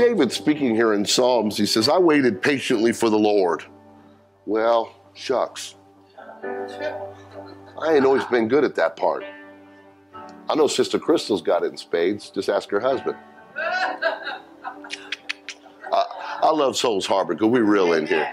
David speaking here in Psalms, he says, I waited patiently for the Lord. Well, shucks. I ain't always been good at that part. I know Sister Crystal's got it in spades. Just ask her husband. I, I love Souls Harbor because we're real in here.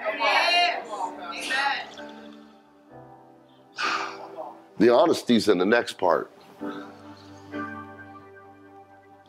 The honesty's in the next part.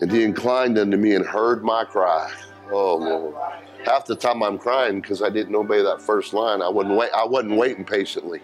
And he inclined unto me and heard my cry. Oh Lord. Half the time I'm crying because I didn't obey that first line. I wasn't wait I wasn't waiting patiently.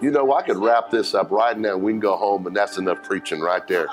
You know, I could wrap this up right now. We can go home, and that's enough preaching right there.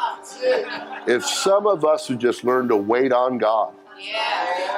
If some of us who just learn to wait on God,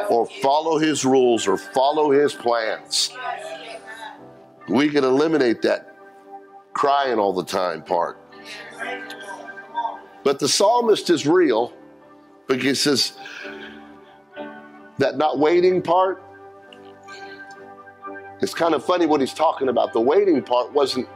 or follow His rules, or follow His plans, we could eliminate that crying all the time part. But the psalmist is real because he says that not waiting part. It's kind of funny what he's talking about. The waiting part wasn't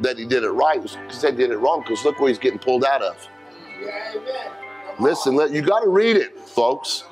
that he did it right, was because they did it wrong, because look where he's getting pulled out of. Listen, let, you got to read it, folks.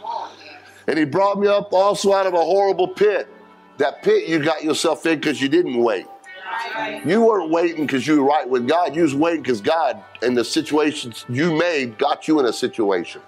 And he brought me up also out of a horrible pit. That pit you got yourself in because you didn't wait. You weren't waiting because you were right with God. You was waiting because God and the situations you made got you in a situation.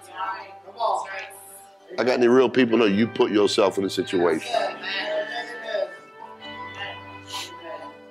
I got any real people know you put yourself in a situation.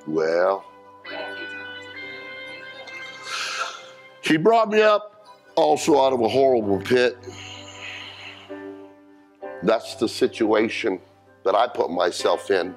Well, he brought me up also out of a horrible pit. That's the situation that I put myself in.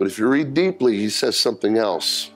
But if you read deeply, he says something else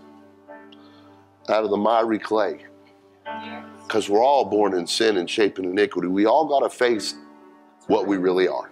out of the miry clay. Because we're all born in sin and shaped in iniquity. We all got to face what we really are.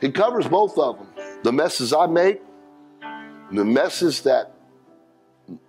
He covers both of them the messes I make, the messes that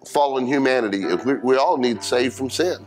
fallen humanity. We, we all need saved from sin.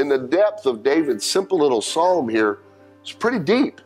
In the depth of David's simple little psalm here, it's pretty deep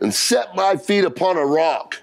and set my feet upon a rock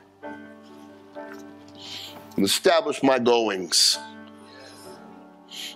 and establish my goings.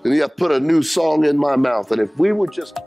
And he hath put a new song in my mouth. And if we would just.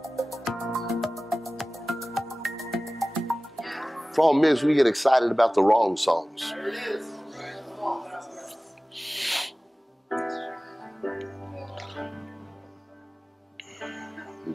Problem is, we get excited about the wrong songs.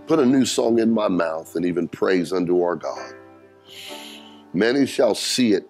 Put a new song in my mouth and even praise unto our God. Many shall see it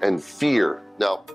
and fear. Now,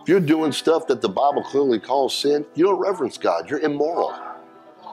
if you're doing stuff that the Bible clearly calls sin, you don't reverence God. You're immoral.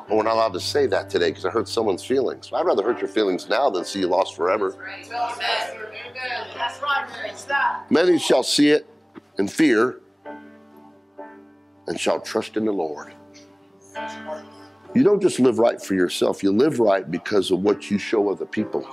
But we're not allowed to say that today because it hurts someone's feelings. I'd rather hurt your feelings now than see you lost forever. Many shall see it and fear and shall trust in the Lord. You don't just live right for yourself, you live right because of what you show other people.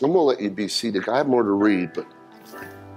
I'm going to let you be seated. I have more to read, but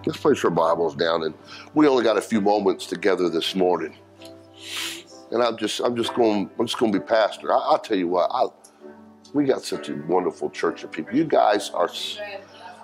let's place our Bibles down. And we only got a few moments together this morning and I'm just I'm just going I'm just going to be pastor. I, will tell you what, I, we got such a wonderful church of people. You guys are.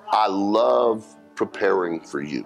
I love preparing for you.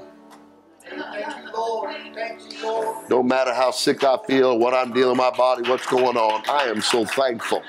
No matter how sick I feel, what I'm dealing my body, what's going on, I am so thankful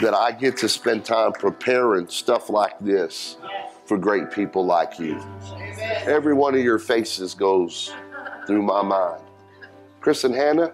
that I get to spend time preparing stuff like this for great people like you. Every one of your faces goes through my mind. Chris and Hannah,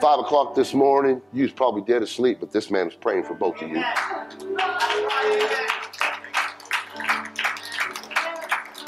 Five o'clock this morning, you was probably dead asleep, but this man was praying for both of you.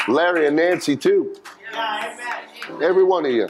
Larry and Nancy, too. Every one of you.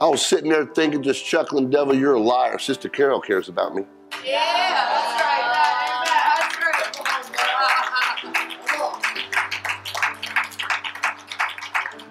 I was sitting there thinking, just chuckling, devil, you're a liar. Sister Carol cares about me. Yeah, that's right.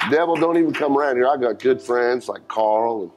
Devil, don't even come around here. I got good friends like Carl and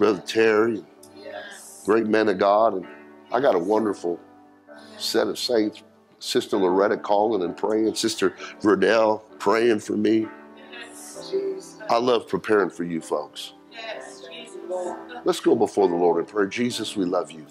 Brother Terry, yes. great men of God. And I got a wonderful set of saints. Sister Loretta calling and praying, Sister Verdell praying for me. I love preparing for you folks. Let's go before the Lord in prayer. Jesus, we love you.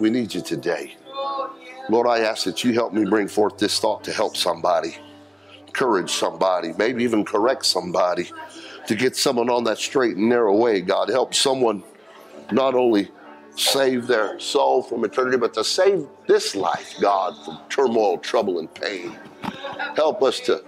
We need you today. Lord, I ask that you help me bring forth this thought to help somebody, encourage somebody, maybe even correct somebody, to get someone on that straight and narrow way. God, help someone not only save their soul from eternity, but to save this life, God, from turmoil, trouble, and pain. Help us to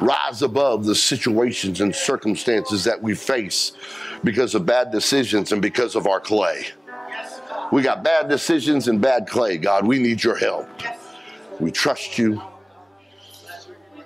rise above the situations and circumstances that we face because of bad decisions and because of our clay. We got bad decisions and bad clay, God. We need your help. We trust you.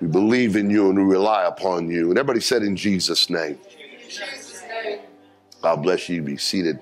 We believe in you and we rely upon you. And everybody said in Jesus' name. God bless you. Be seated.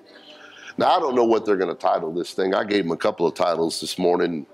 Now, I don't know what they're going to title this thing. I gave them a couple of titles this morning.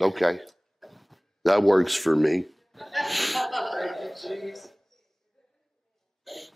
Okay. That works for me.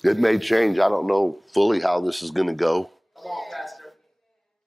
It may change. I don't know fully how this is going to go.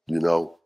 You know,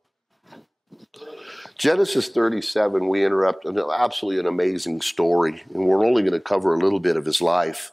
Genesis 37, we interrupt an, absolutely an amazing story, and we're only going to cover a little bit of his life.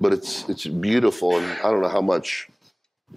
But it's it's beautiful, and I don't know how much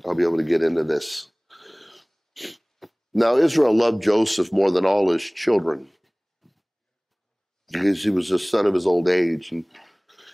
I'll be able to get into this. Now, Israel loved Joseph more than all his children because he was the son of his old age. And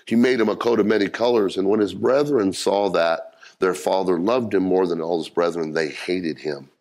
he made him a coat of many colors. And when his brethren saw that their father loved him more than all his brethren, they hated him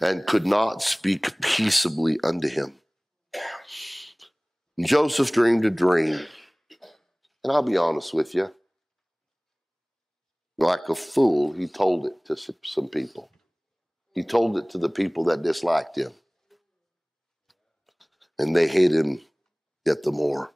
and could not speak peaceably unto him. Joseph dreamed a dream. And I'll be honest with you, like a fool, he told it to some people. He told it to the people that disliked him. And they hate him yet the more.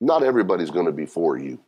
Not everybody's going to be for you.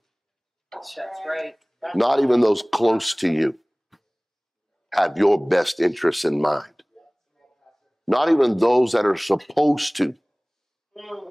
That's right. Not even those close to you have your best interests in mind. Not even those that are supposed to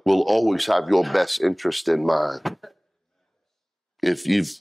will always have your best interest in mind. If you've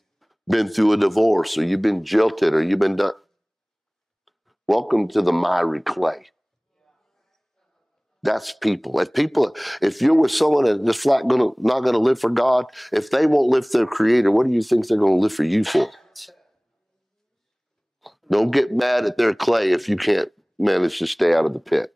been through a divorce or you've been jilted or you've been done, welcome to the miry clay. That's people. If people, if you're with someone that's flat gonna not gonna live for God, if they won't live for their creator, what do you think they're gonna live for you for? Don't get mad at their clay if you can't manage to stay out of the pit.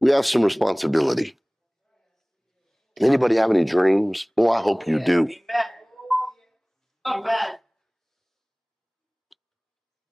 We have some responsibility. Anybody have any dreams? Well, I hope you do.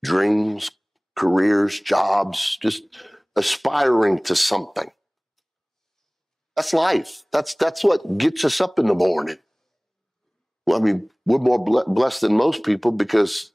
Dreams, careers, jobs, just aspiring to something. That's life. That's that's what gets us up in the morning. Well, I mean, we're more blessed than most people because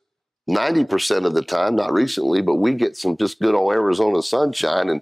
90% of the time, not recently, but we get some just good old Arizona sunshine. And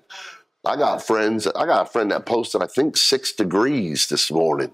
I got friends, I got a friend that posted, I think, six degrees this morning.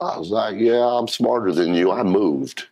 I was like, yeah, I'm smarter than you. I moved.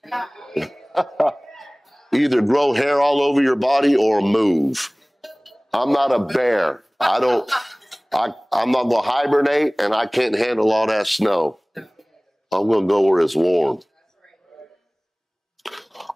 Either grow hair all over your body or move. I'm not a bear. I don't. I I'm not gonna hibernate, and I can't handle all that snow. I'm gonna go where it's warm.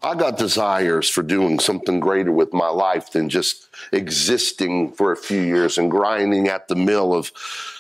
I got desires for doing something greater with my life than just existing for a few years and grinding at the mill of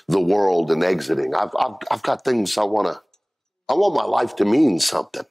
the world and exiting. I've I've, I've got things I want to. I want my life to mean something.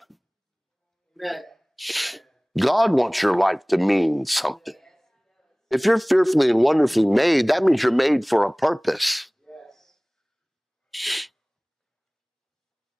God wants your life to mean something. If you're fearfully and wonderfully made, that means you're made for a purpose.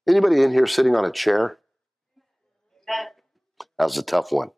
Anybody in here sitting on a chair? That was a tough one.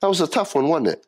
That was a tough one, wasn't it?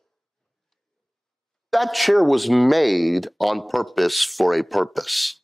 That chair was made on purpose for a purpose.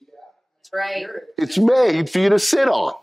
That's right. It's made for you to sit on.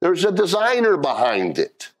There's a designer behind it.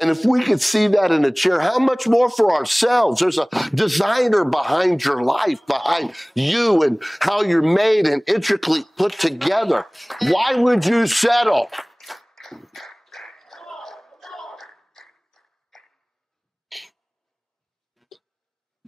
And if we could see that in a chair, how much more for ourselves? There's a designer behind your life, behind you and how you're made and intricately put together. Why would you settle?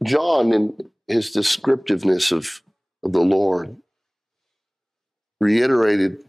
John, in his descriptiveness of, of the Lord, reiterated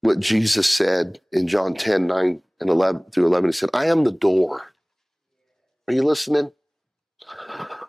what Jesus said in John 10, 9 and 11 through 11. He said, I am the door. Are you listening?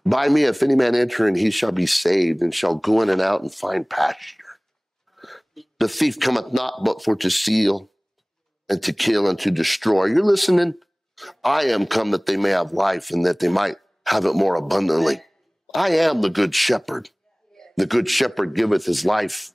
By me, if any man enter in, he shall be saved and shall go in and out and find pasture. The thief cometh not but for to steal and to kill and to destroy. You're listening? I am come that they may have life and that they might have it more abundantly. I am the good shepherd. The good shepherd giveth his life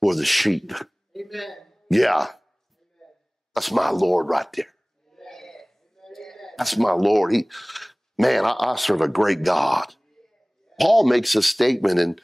for the sheep. Amen. Yeah. That's my Lord right there. That's my Lord. He, man, I, I serve a great God. Paul makes a statement and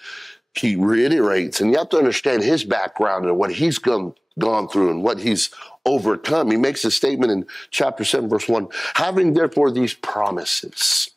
he reiterates, and you have to understand his background and what he's gone, gone through and what he's overcome. He makes a statement in chapter 7, verse 1 having therefore these promises,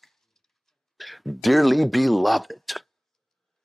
dearly beloved.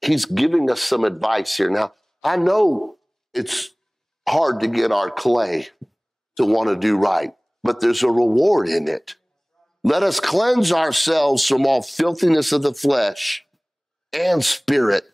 He's giving us some advice here. Now, I know it's hard to get our clay to want to do right, but there's a reward in it. Let us cleanse ourselves from all filthiness of the flesh and spirit,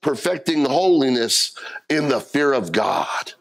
perfecting holiness in the fear of God.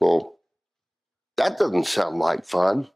Well, that doesn't sound like fun.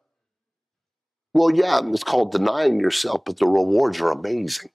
Well, yeah, it's called denying yourself, but the rewards are amazing.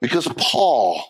Because Paul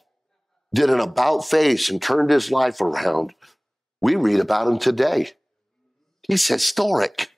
did an about face and turned his life around. We read about him today. He's historic.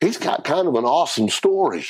He's got kind of an awesome story.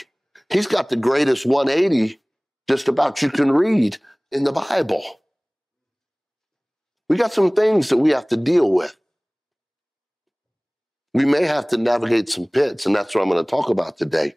He's got the greatest 180 just about you can read in the Bible. We got some things that we have to deal with. We may have to navigate some pits, and that's what I'm going to talk about today.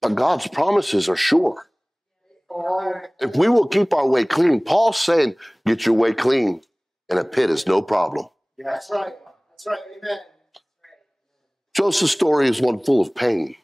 But God's promises are sure. If we will keep our way clean, Paul's saying, get your way clean, and a pit is no problem. Yeah, that's right. That's right. Amen. Joseph's story is one full of pain.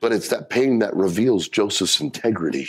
But it's that pain that reveals Joseph's integrity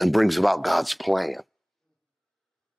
and brings about God's plan.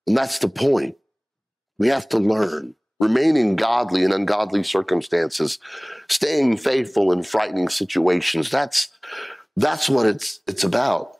And that's the point. We have to learn remaining godly in ungodly circumstances, staying faithful in frightening situations. That's, that's what it's, it's about.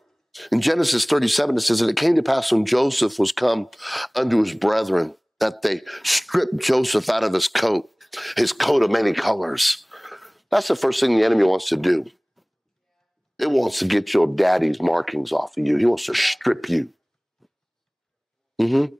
In Genesis 37, it says, And it came to pass when Joseph was come unto his brethren that they stripped Joseph out of his coat his coat of many colors. That's the first thing the enemy wants to do. It wants to get your daddy's markings off of you. He wants to strip you. Mm-hmm.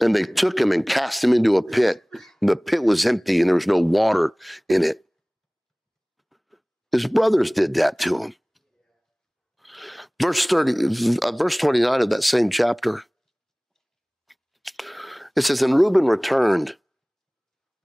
And they took him and cast him into a pit. The pit was empty and there was no water in it. His brothers did that to him. Verse 30, uh, verse 29 of that same chapter. It says, And Reuben returned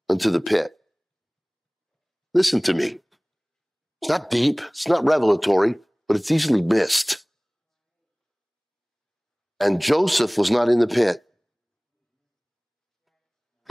unto the pit. Listen to me. It's not deep, it's not revelatory, but it's easily missed. And Joseph was not in the pit.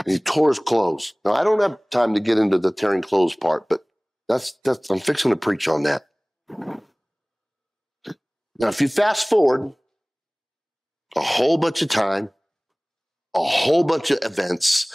He tore his clothes. Now, I don't have time to get into the tearing clothes part, but that's, that's I'm fixing to preach on that. Now, if you fast forward a whole bunch of time, a whole bunch of events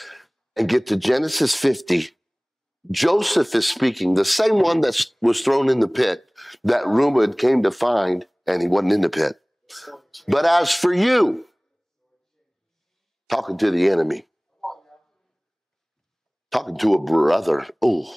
and get to Genesis 50, Joseph is speaking, the same one that was thrown in the pit that Reuben came to find, and he wasn't in the pit. But as for you, talking to the enemy, talking to a brother, oh,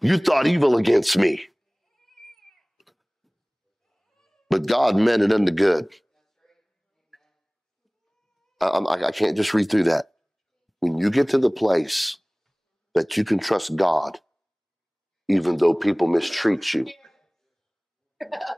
you thought evil against me. But God meant it unto good. I, I can't just read through that. When you get to the place that you can trust God, even though people mistreat you,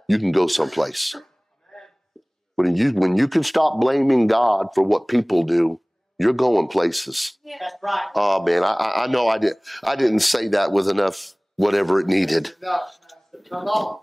you can go someplace. When you when you can stop blaming God for what people do, you're going places. That's right. Oh man, I, I know I did I didn't say that with enough whatever it needed. Come on.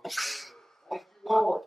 Lord.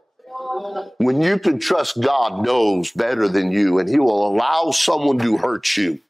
When you can trust God knows better than you, and He will allow someone to hurt you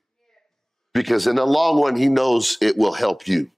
because in the long run, He knows it will help you.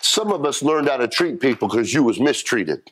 Some of us learned how to treat people because you was mistreated.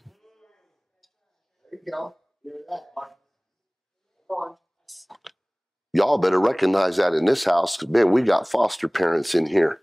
Y'all better recognize that in this house because, man, we got foster parents in here.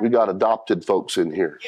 We got adopted folks in here.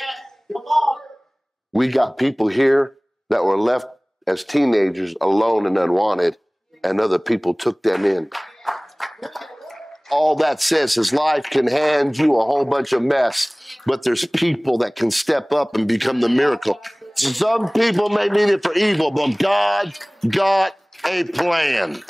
We got people here that were left as teenagers alone and unwanted, and other people took them in. All that says is life can hand you a whole bunch of mess, but there's people that can step up and become the miracle. Some people may mean it for evil, but God got a plan.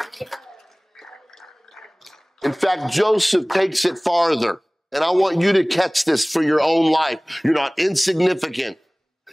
In fact, Joseph takes it farther. And I want you to catch this for your own life. You're not insignificant.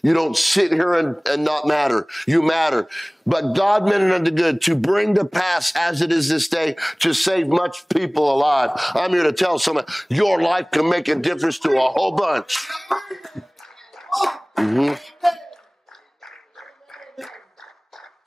You don't sit here and, and not matter. You matter. But God meant it unto good to bring to pass as it is this day to save much people alive. I'm here to tell someone your life can make a difference to a whole bunch. Mhm.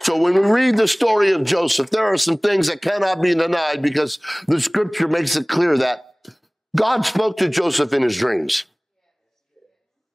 So when we read the story of Joseph, there are some things that cannot be denied because the scripture makes it clear that God spoke to Joseph in his dreams.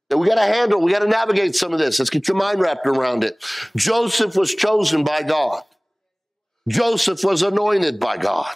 And we got to handle, we got to navigate some of this. Let's get your mind wrapped around it. Joseph was chosen by God. Joseph was anointed by God.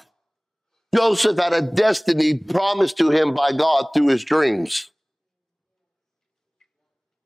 Joseph had a destiny promised to him by God through his dreams.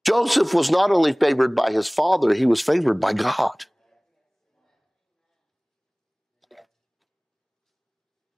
Joseph was not only favored by his father, he was favored by God.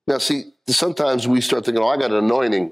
Now, see, sometimes we start thinking, oh, I got an anointing.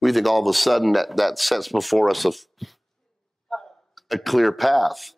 We think all of a sudden that, that sets before us a, a clear path.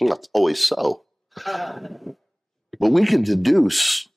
Not always so. But we can deduce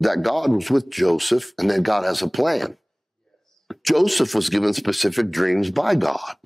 that God was with Joseph and that God has a plan. Joseph was given specific dreams by God.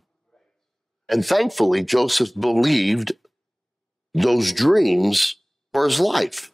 And thankfully, Joseph believed those dreams for his life.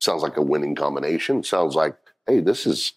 Sounds like a winning combination. Sounds like, hey, this is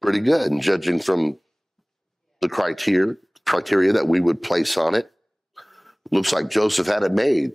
pretty good. And judging from the criteria criteria that we would place on it, looks like Joseph had it made.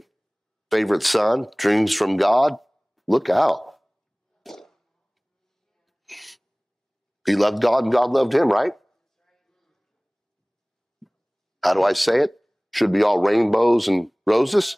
Favorite son, dreams from God. Look out. He loved God and God loved him, right? How do I say it? Should be all rainbows and roses.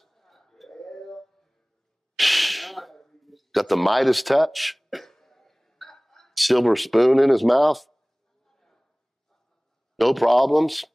Got the Midas touch. Silver spoon in his mouth. No problems.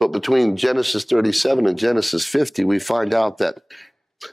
But between Genesis 37 and Genesis 50, we find out that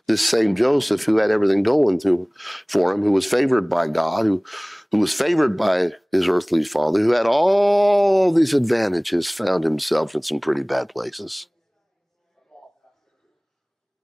this same Joseph, who had everything going to, for him, who was favored by God, who, who was favored by his earthly father, who had all these advantages, found himself in some pretty bad places.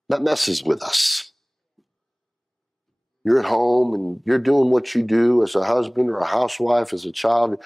That messes with us. You're at home and you're doing what you do as a husband or a housewife, as a child,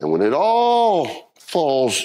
and when it all falls,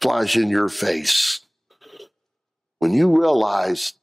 flies in your face, when you realize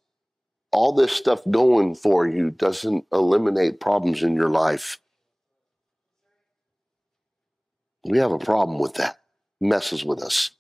all this stuff going for you doesn't eliminate problems in your life. We have a problem with that. Messes with us.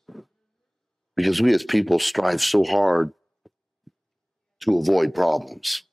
Because we as people strive so hard to avoid problems.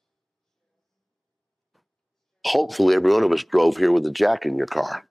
Hopefully, every one of us drove here with a jack in your car.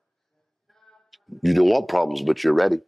You don't want problems, but you're ready.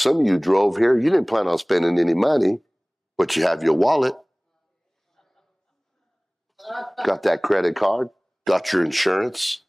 Some of you drove here, you didn't plan on spending any money, but you have your wallet. Got that credit card, got your insurance.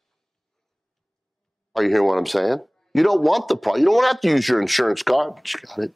Are you hearing what I'm saying? You don't want the problem. You don't want to have to use your insurance card, but you got it.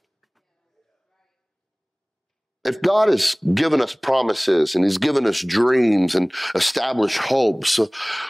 If God has given us promises and He's given us dreams and established hopes,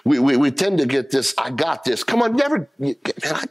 we, we, we tend to get this, I got this. Come on, never, man,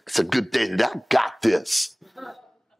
it's a good day today. I got this.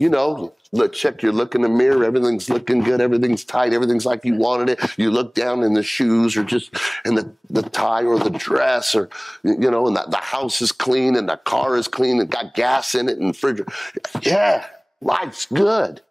You know, look, check your look in the mirror. Everything's looking good. Everything's tight. Everything's like you wanted it. You look down in the shoes or just in the, the tie or the dress or, you know, and the, the house is clean and the car is clean and got gas in it and refrigerator. Yeah, life's good.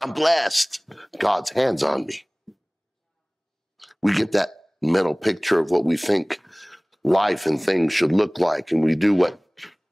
I'm blessed. God's hands on me. We get that mental picture of what we think life and things should look like, and we do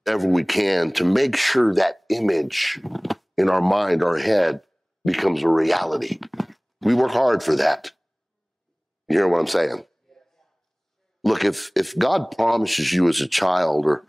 whatever we can to make sure that image in our mind, our head, becomes a reality. We work hard for that. You hear what I'm saying? Look, if if God promises you as a child or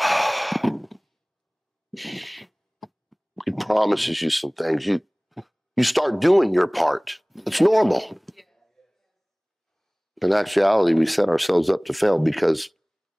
He promises you some things. You you start doing your part. It's normal. In actuality, we set ourselves up to fail because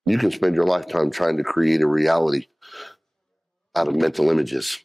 you can spend your lifetime trying to create a reality out of mental images,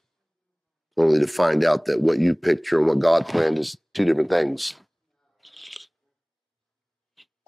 only to find out that what you picture and what God planned is two different things.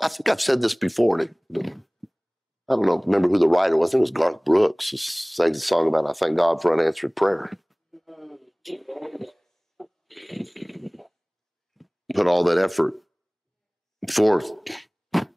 I think I've said this before. And it, I don't know, remember who the writer was. I think it was Garth Brooks. Who sang a song about I thank God for unanswered prayer. Put all that effort forth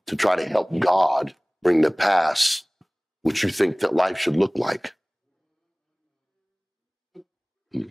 to try to help God bring to pass what you think that life should look like. Hmm.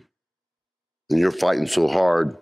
And you're fighting so hard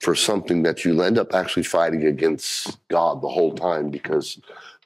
for something that you end up actually fighting against God the whole time because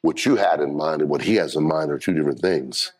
what you had in mind and what He has in mind are two different things.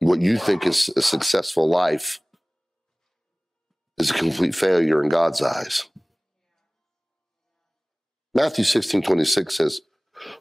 What you think is a successful life is a complete failure in God's eyes. Matthew 16 26 says,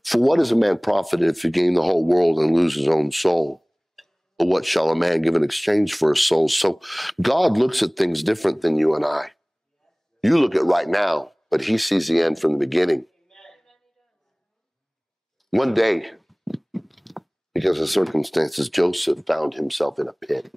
For what is a man profited if he gain the whole world and lose his own soul? Or what shall a man give in exchange for his soul? So God looks at things different than you and I. You look at right now, but he sees the end from the beginning. One day, because of circumstances, Joseph found himself in a pit.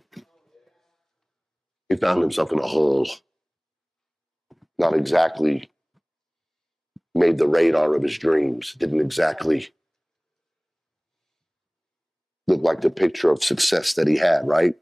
He found himself in a hole. Not exactly made the radar of his dreams. Didn't exactly look like the picture of success that he had, right?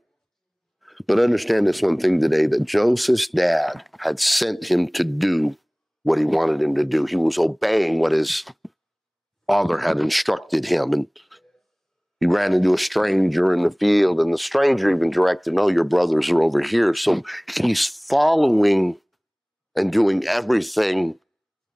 But understand this one thing today that Joseph's dad had sent him to do what he wanted him to do. He was obeying what his father had instructed him. And he ran into a stranger in the field, and the stranger even directed, No, your brothers are over here. So he's following and doing everything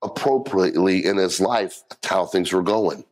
appropriately in his life. How things were going.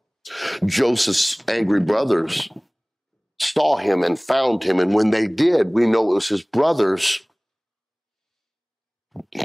Joseph's angry brothers saw him and found him. And when they did, we know it was his brothers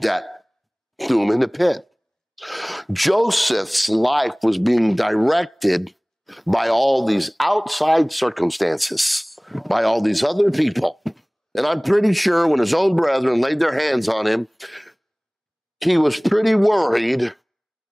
that threw him in the pit. Joseph's life was being directed by all these outside circumstances, by all these other people. And I'm pretty sure when his own brethren laid their hands on him, he was pretty worried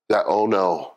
that, oh no,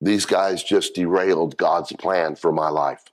these guys just derailed God's plan for my life.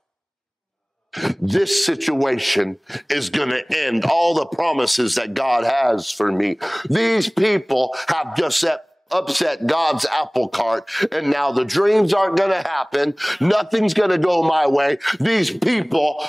This situation is going to end all the promises that God has for me. These people have just set upset God's apple cart, and now the dreams aren't going to happen. Nothing's going to go my way. These people,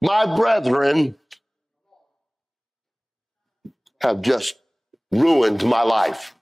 my brethren, have just ruined my life.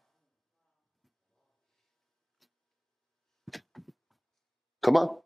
Come on.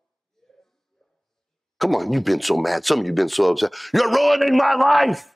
Come on, you've been so mad. Some of you have been so upset. You're ruining my life.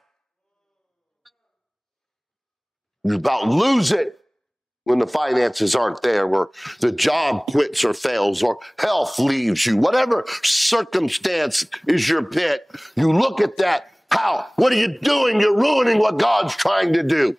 You're about to lose it when the finances aren't there, or the job quits or fails, or health leaves you, whatever circumstance is your pit, you look at that. How? What are you doing? You're ruining what God's trying to do.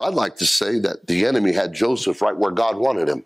I'd like to say that the enemy had Joseph right where God wanted him.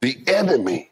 The enemy,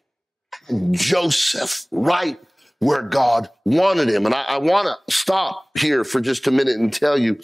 Joseph, right where God wanted him. And I, I want to stop here for just a minute and tell you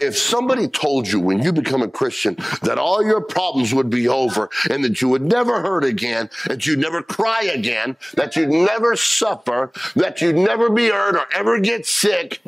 if somebody told you when you become a Christian that all your problems would be over and that you would never hurt again, that you'd never cry again, that you'd never suffer, that you'd never be hurt or ever get sick,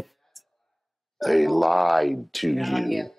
they lied to you.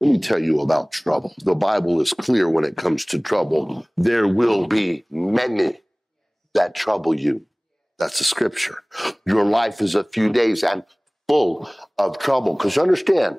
Let me tell you about trouble. The Bible is clear when it comes to trouble. There will be many that trouble you. That's the scripture. Your life is a few days and full of trouble. Because understand,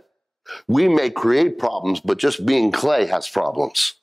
we may create problems, but just being clay has problems.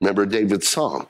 Remember David's song.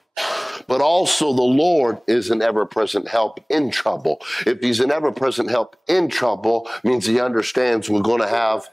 But also, the Lord is an ever present help in trouble. If He's an ever present help in trouble, means He understands we're going to have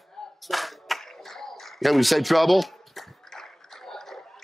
can we say trouble?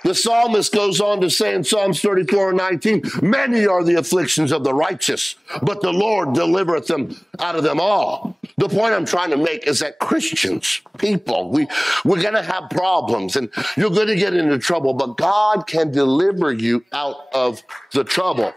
The psalmist goes on to say in Psalms 34 and 19, Many are the afflictions of the righteous, but the Lord delivereth them out of them all. The point I'm trying to make is that Christians, people, we, we're going to have problems and you're going to get into trouble, but God can deliver you out of the trouble.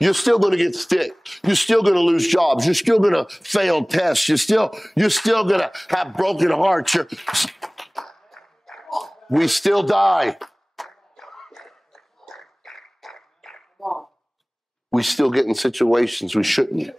You're still going to get sick. You're still going to lose jobs. You're still going to fail tests. You're still, you're still going to have broken hearts. You're, we still die. We still get in situations we shouldn't.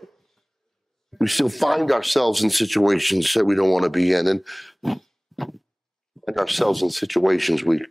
We still find ourselves in situations that we don't want to be in, and ourselves in situations we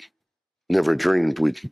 never dreamed we'd.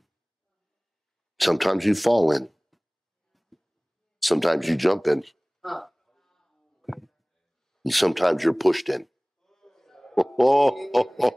Sometimes you fall in. Sometimes you jump in. And sometimes you're pushed in.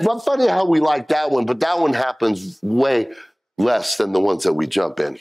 But funny how we like that one, but that one happens way less than the ones that we jump in.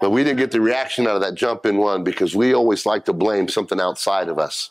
But we didn't get the reaction out of that jump in one because we always like to blame something outside of us.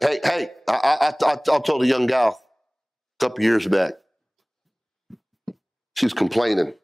Hey, hey, I, I, I, I told a young gal a couple years back, she was complaining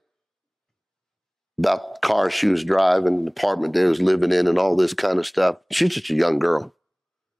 about the car she was driving, the apartment they was living in, and all this kind of stuff. She's just a young girl.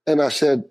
And I said,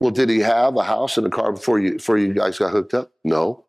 Well, did he have a house and a car before you before you guys got hooked up? No.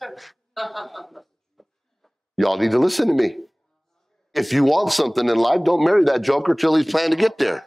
Y'all need to listen to me. If you want something in life, don't marry that joker till he's planning to get there.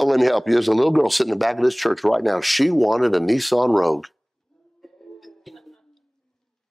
Oh, let me help you. There's a little girl sitting in the back of this church right now. She wanted a Nissan Rogue.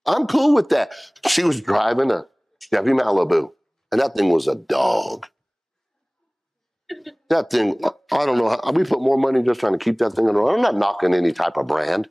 I'm cool with that. She was driving a Chevy Malibu, and that thing was a dog. That thing, I don't know. How, we put more money just trying to keep that thing on the road. I'm not knocking any type of brand.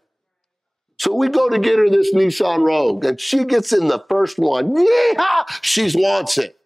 So we go to get her this Nissan Rogue, and she gets in the first one. Yeah, she wants it.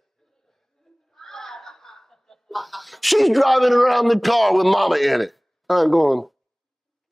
She's driving around the car with mama in it. I'm going,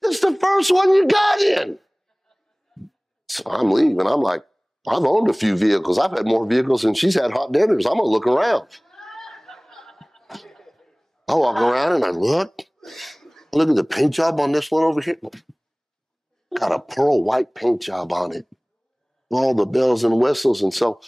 it's the first one you got in. So I'm leaving. I'm like, I've owned a few vehicles. I've had more vehicles than she's had hot dinners. I'm gonna look around. I walk around and I look. Look at the paint job on this one over here. Got a pearl white paint job on it. All the bells and whistles. And so,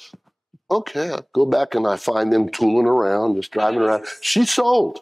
okay, I go back and I find them tooling around, just driving around. She sold.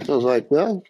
I was like, well,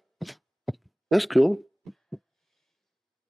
that's cool.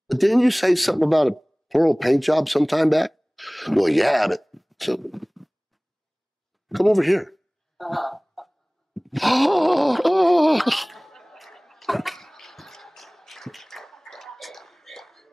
But didn't you say something about a pearl paint job sometime back? Well, yeah, but so come over here.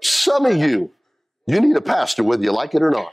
Some of you, you need a pastor whether you like it or not.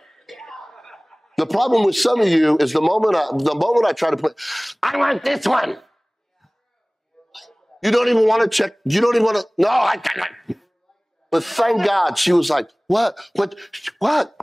The problem with some of you is the moment I, the moment I try to put, I want this one. You don't even want to check. You don't even want to. No, I cannot. But thank God she was like, what? What? What?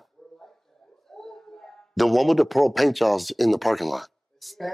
The one with the pearl paint jobs in the parking lot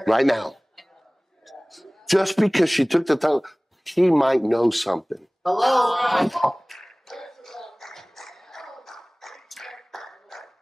right now. Just because she took the time, he might know something. Hello.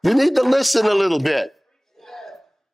You need to listen a little bit.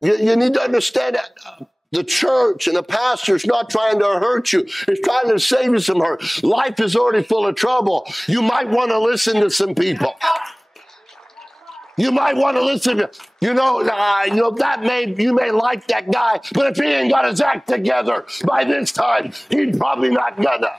You, you need to understand that the church and the pastor is not trying to hurt you. It's trying to save you some hurt. Life is already full of trouble. You might want to listen to some people. You might want to listen to, you know, uh, you know that may you may like that guy, but if he ain't got his act together by this time, he's probably not gonna.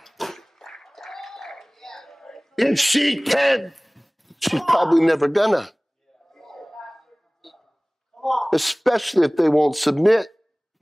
If she can, she's probably never gonna. Especially if they won't submit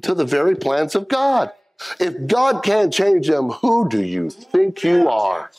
to the very plans of God. If God can't change them, who do you think you are?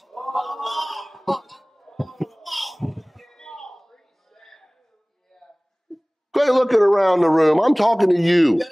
Great looking around the room. I'm talking to you.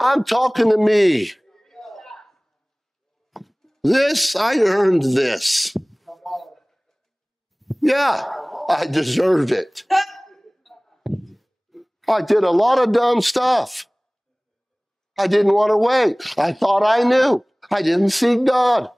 I'm talking to me. This, I earned this. Yeah, I deserve it. I did a lot of dumb stuff. I didn't want to wait. I thought I knew. I didn't seek God.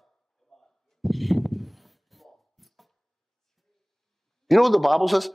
You know what the Bible says?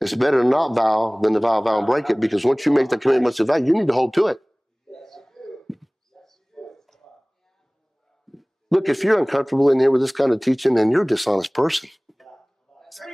It's better to not vow than to vow, vow and break it because once you make the commitment to vow, you need to hold to it. Look, if you're uncomfortable in here with this kind of teaching, then you're a dishonest person.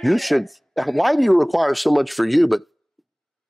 You should. Why do you require so much for you, but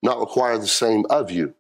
not require the same of you?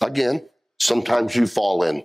Again, sometimes you fall in,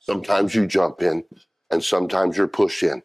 sometimes you jump in, and sometimes you're pushed in.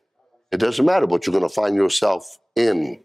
It doesn't matter, but you're going to find yourself in.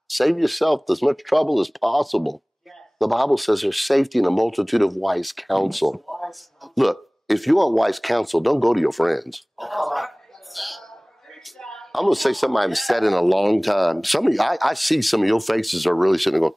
Save yourself as much trouble as possible. The Bible says there's safety in a multitude of wise counsel. Look, if you want wise counsel, don't go to your friends. I'm to say something I haven't said in a long time. Some of you, I, I see some of your faces are really sitting there going,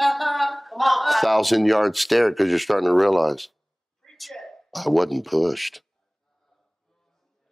thousand yard stare because you're starting to realize I wasn't pushed.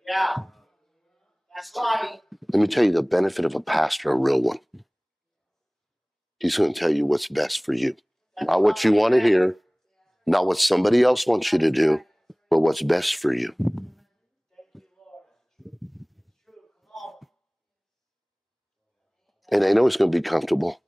Yeah. That's right. Let me tell you the benefit of a pastor, a real one. He's going to tell you what's best for you. Not what you want to hear, not what somebody else wants you to do, but what's best for you. And I know it's going to be comfortable.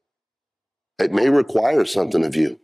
It may require something of you,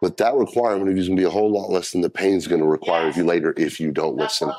but that requirement of you is going to be a whole lot less than the pain is going to require of you later if you don't listen.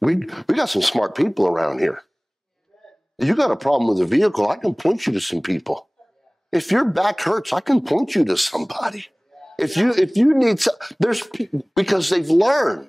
We, we got some smart people around here. You got a problem with a vehicle, I can point you to some people. If your back hurts, I can point you to somebody. If you if you need some, there's because they've learned.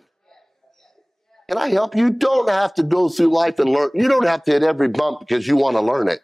Can I help you? You don't have to go through life and learn. You don't have to hit every bump because you want to learn it.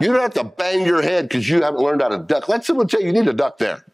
You don't have to bang your head because you haven't learned how to duck. Let someone tell you you need a duck there.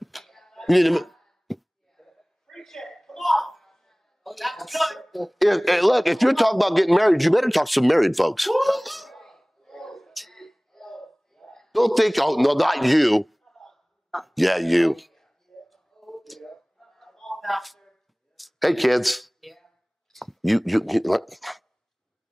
You need to. Preach it. Come on. Oh, that's good. If, look, if you're talking about getting married, you better talk to some married folks. Don't think, oh no, not you. Yeah, you. Hey, kids. You you you,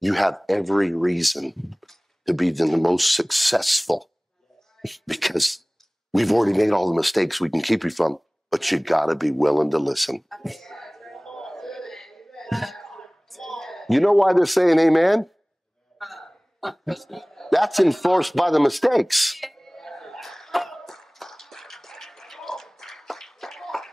you have every reason to be the most successful because we've already made all the mistakes we can keep you from. But you got to be willing to listen. You know why they're saying amen? That's enforced by the mistakes.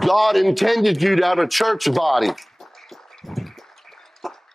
God intended you to have a church body.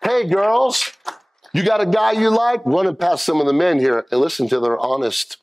Hey, girls, you got a guy you like? Run it past some of the men here and listen to their honest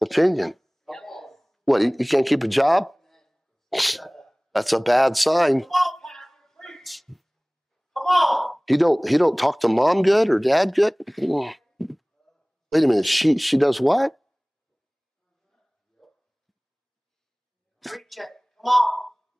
opinion. What, you you can't keep a job? That's a bad sign. Come on, Pastor. Preach. Come on. He don't he don't talk to mom good or dad good? Wait a minute, she she does what?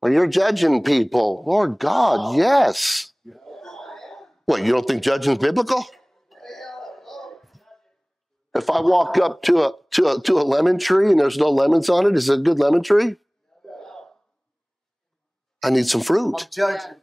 Well, you're judging people. Lord God, yes. What, you don't think judging's biblical? If I walk up to a to a to a lemon tree and there's no lemons on it, is it a good lemon tree? I need some fruit. I'm judging.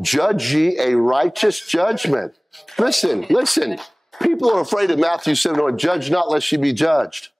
Judge ye a righteous judgment. Listen, listen. People are afraid of Matthew 7 or judge not lest you be judged.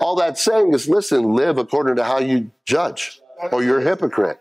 All that's saying is listen, live according to how you judge, or you're a hypocrite.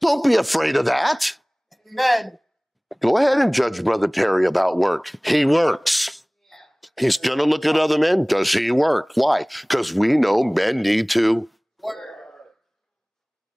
Don't be afraid of that. Amen. Go ahead and judge Brother Terry about work. He works. He's going to look at other men. Does he work? Why? Because we know men need to.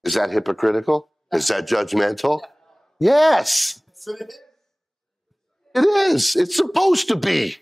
Is that hypocritical? Is that judgmental? Yes, it is. It's supposed to be.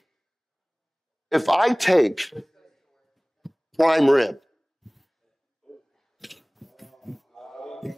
If I take prime rib,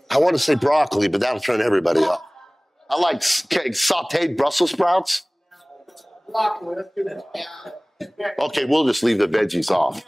I want to say broccoli, but that'll turn everybody up. I like sauteed Brussels sprouts. Broccoli, let's do that. Okay, we'll just leave the veggies off.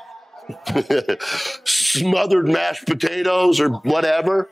Smothered mashed potatoes or whatever.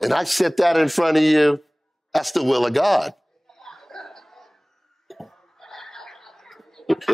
And I set that in front of you. That's the will of God.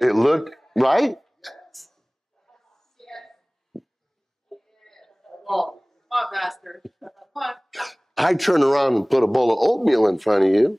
it looked right. I turn around and put a bowl of oatmeal in front of you.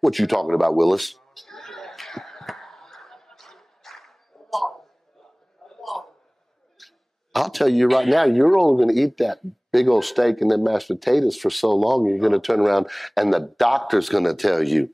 What you talking about, Willis? Come on. Come on. I'll tell you right now, you're only going to eat that big old steak and then mashed potatoes for so long, you're going to turn around and the doctor's going to tell you,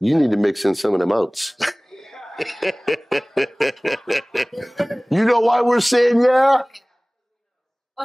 you need to mix in some of them oats. you know why we're saying yeah?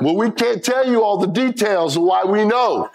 Well, we can't tell you all the details of why we know.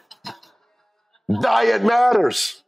Diet matters.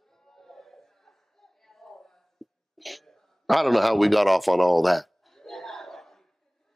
I don't know how we got off on all that.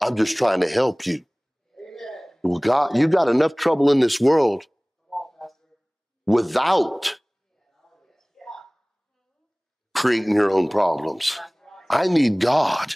I'm just trying to help you. Well, God, you got enough trouble in this world without creating your own problems. I need God.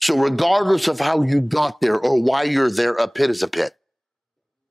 So, regardless of how you got there or why you're there, a pit is a pit.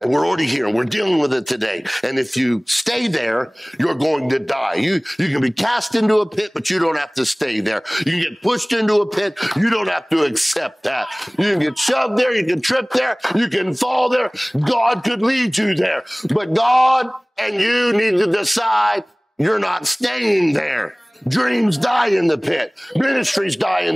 We're already here we're dealing with it today. And if you stay there, you're going to die. You, you can be cast into a pit, but you don't have to stay there. You can get pushed into a pit. You don't have to accept that. You can get shoved there. You can trip there. You can fall there. God could lead you there. But God and you need to decide you're not staying there. Dreams die in the pit. Ministries die in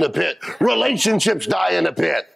the pit. Relationships die in the pit.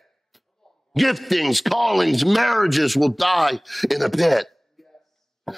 Giftings, callings, marriages will die in a pit.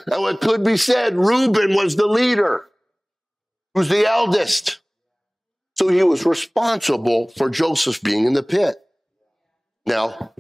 Now it could be said Reuben was the leader, who's the eldest. So he was responsible for Joseph being in the pit. Now,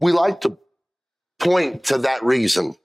we like to point to that reason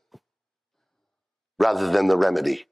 rather than the remedy.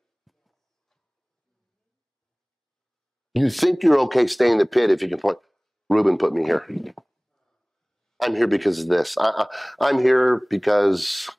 You think you're okay staying in the pit if you can point, Reuben put me here. I'm here because of this. I, I, I'm here because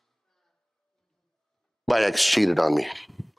my ex cheated on me.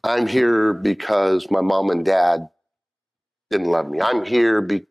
I'm here because my mom and dad didn't love me. I'm here because.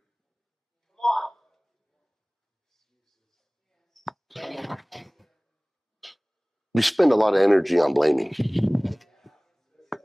We spend a lot of energy on blaming.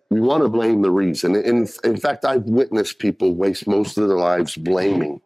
We want to blame the reason. In, in fact, I've witnessed people waste most of their lives blaming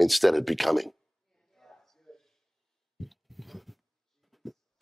instead of becoming.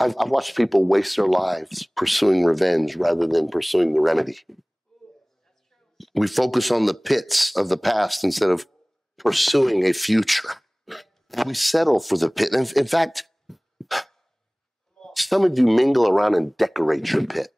I've, I've watched people waste their lives pursuing revenge rather than pursuing the remedy. We focus on the pits of the past instead of pursuing a future. We settle for the pit. In, in fact, some of you mingle around and decorate your pit.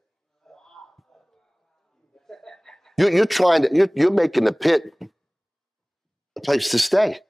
You're, you're trying to, you're, you're making the pit a place to stay.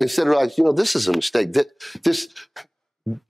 Instead of like, you know, this is a mistake. That this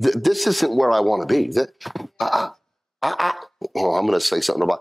th- this isn't where I want to be. I, I, I, oh, I'm going to say something about.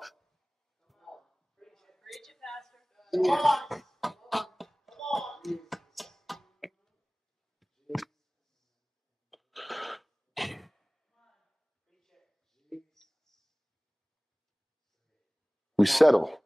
We settle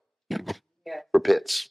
for pits.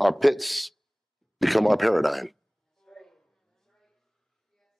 Our pits become our paradigm.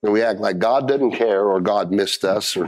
And we act like God doesn't care or God missed us or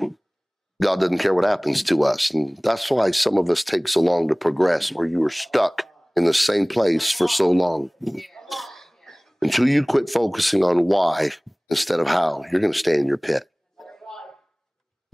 God doesn't care what happens to us. And that's why some of us take so long to progress or you are stuck in the same place for so long. Until you quit focusing on why instead of how, you're going to stay in your pit.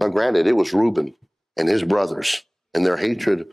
Now, granted, it was Reuben and his brothers and their hatred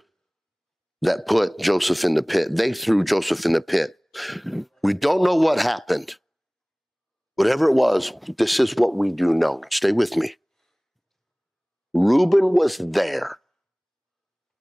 that put Joseph in the pit. They threw Joseph in the pit. We don't know what happened. Whatever it was, this is what we do know. Stay with me. Reuben was there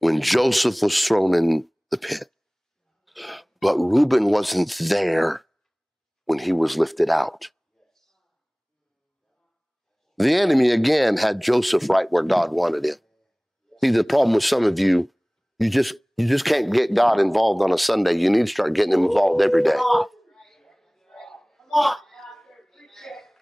when Joseph was thrown in the pit, but Reuben wasn't there when he was lifted out. The enemy again had Joseph right where God wanted him. See, the problem with some of you, you just you just can't get God involved on a Sunday. You need to start getting him involved every day.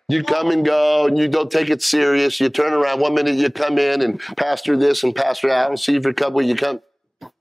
You come and go and you don't take it serious. You turn around one minute, you come in and pastor this and pastor that. I don't see you for a couple. You come. Come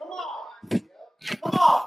on. Come.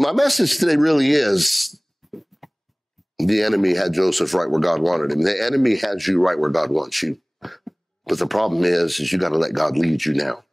My message today really is the enemy had Joseph right where God wanted him. The enemy has you right where God wants you. But the problem is, is you got to let God lead you now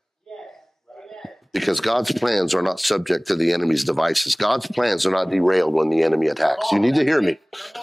because God's plans are not subject to the enemy's devices. God's plans are not derailed when the enemy attacks. You need to hear me.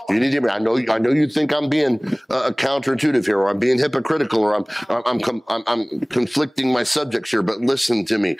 You need to hear me. I know. I know you think I'm being uh, counterintuitive here, or I'm being hypocritical, or I'm I'm I'm, I'm I'm conflicting my subjects here. But listen to me.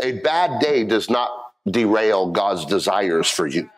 A bad day does not derail God's desires for you.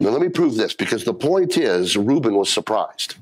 Now, let me prove this because the point is, Reuben was surprised.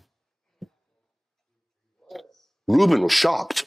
Reuben was shocked.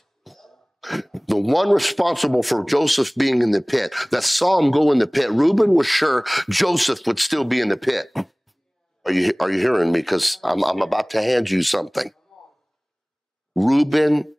The one responsible for Joseph being in the pit, that saw him go in the pit, Reuben was sure Joseph would still be in the pit. Are you, are you hearing me? Because I'm, I'm about to hand you something. Reuben,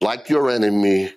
like your enemy,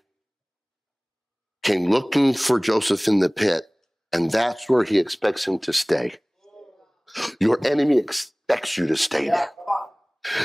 came looking for Joseph in the pit, and that's where he expects him to stay. Your enemy expects you to stay there.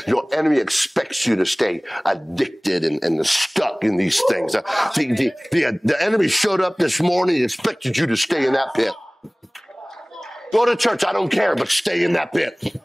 Your enemy expects you to stay addicted and, and stuck in these things. Uh, the, the, the, the enemy showed up this morning, he expected you to stay in that pit. Go to church, I don't care, but stay in that pit.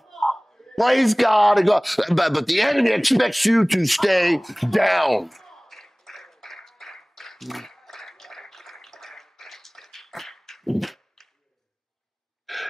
Praise God. God. But, but the enemy expects you to stay down.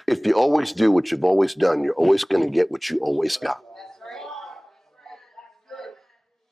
If you always do what you've always done, you're always going to get what you always got.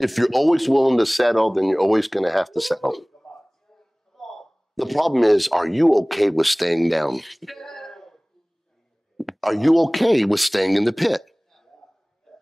If you're always willing to settle, then you're always going to have to settle. The problem is, are you okay with staying down? Are you okay with staying in the pit?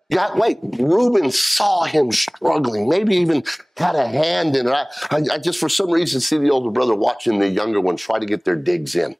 Yeah, wait, Reuben saw him struggling, maybe even had a hand in it. I, I, I, just, for some reason, see the older brother watching the younger one try to get their digs in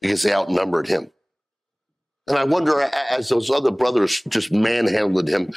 because they outnumbered him. And I wonder, as those other brothers just manhandled him,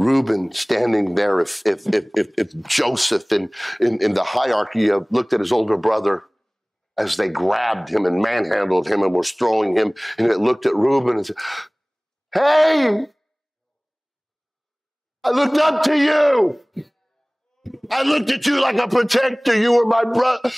Reuben standing there, if if if if, Joseph in, in, in the hierarchy looked at his older brother as they grabbed him and manhandled him and were throwing him, and it looked at Reuben and said, Hey, I looked up to you. I looked at you like a protector. You were my brother.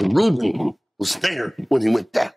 Reuben was there when he went down.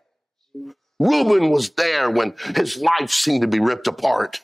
Reuben was there when his life seemed to be ripped apart.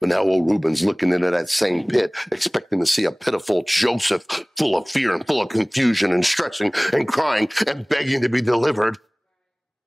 But now old Reuben's looking into that same pit, expecting to see a pitiful Joseph full of fear and full of confusion and stressing and crying and begging to be delivered.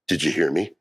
Did you hear me?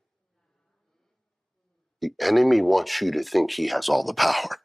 The enemy wants you to think he has all the power.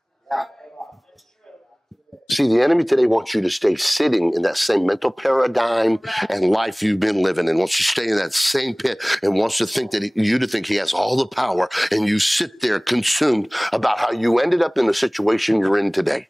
See, the enemy today wants you to stay sitting in that same mental paradigm and life you've been living and wants you to stay in that same pit and wants to think that he, you to think he has all the power and you sit there consumed about how you ended up in the situation you're in today.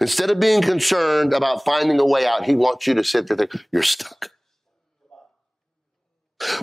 Instead of being concerned about finding a way out, he wants you to sit there think, you're stuck.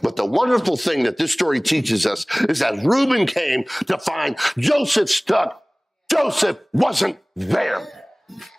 But the wonderful thing that this story teaches us is that Reuben came to find Joseph stuck. Joseph wasn't there.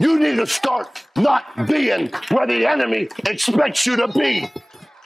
You need to start not being where the enemy expects you to be.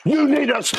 You need us.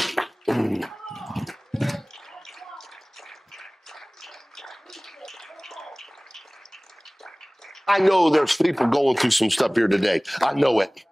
I know there's people going through some stuff here today. I know it.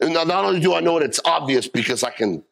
And not only do I know it, it's obvious because I can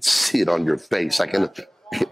see it on your face. I can,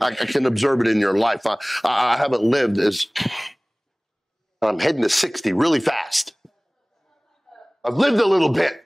I, can observe it in your life. I, I haven't lived as I'm heading to 60 really fast. I've lived a little bit.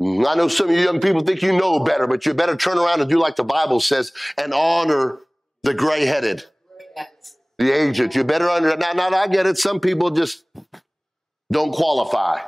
Mm, I know some of you young people think you know better, but you better turn around and do like the Bible says and honor the gray headed, the aged. You better under now, now I get it. Some people just don't qualify.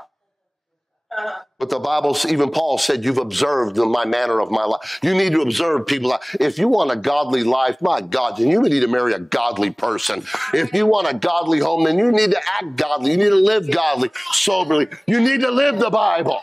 But the Bible, even Paul said, You've observed my manner of my life. You need to observe people. If you want a godly life, my God, then you need to marry a godly person. If you want a godly home, then you need to act godly. You need to live godly, soberly. You need to live the Bible.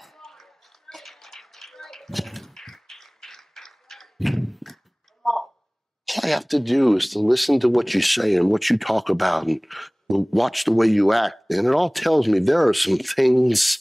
All I have to do is to listen to what you say and what you talk about and watch the way you act. And it all tells me there are some things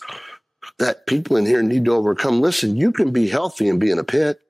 that people in here need to overcome. Listen, you can be healthy and be in a pit.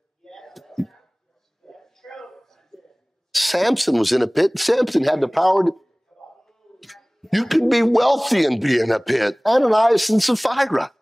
Samson was in a pit. Samson had the power to. You can be wealthy and be in a pit. Ananias and Sapphira.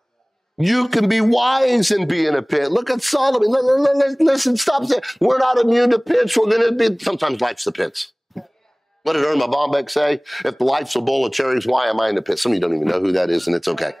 You can be wise and be in a pit. Look at Solomon. Listen, stop saying we're not immune to pits. We're going to be. Sometimes life's the pits. What did Erma Bombeck say? If life's a bowl of cherries, why am I in the pit? Some of you don't even know who that is, and it's okay.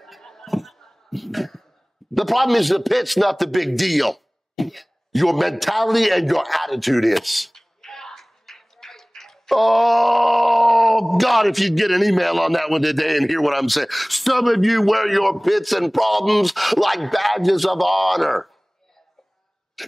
The problem is the pit's not the big deal. Your mentality and your attitude is. Oh, God, if you get an email on that one today and hear what I'm saying. Some of you wear your pits and problems like badges of honor.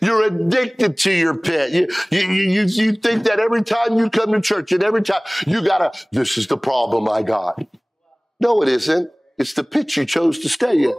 You're addicted to your pit. You, you, you, you think that every time you come to church and every time you gotta, this is the problem I got. No, it isn't. It's the pit you chose to stay in.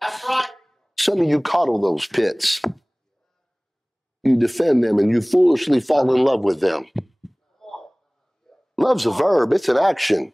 That's right. Some of you coddle those pits. You defend them and you foolishly fall in love with them. Love's a verb, it's an action.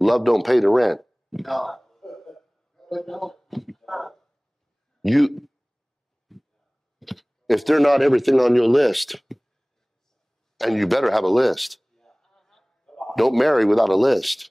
Love don't pay the rent. You if they're not everything on your list, and you better have a list. Don't marry without a list.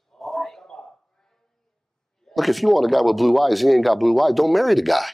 Look, if you want a guy with blue eyes, he ain't got blue eyes, don't marry the guy.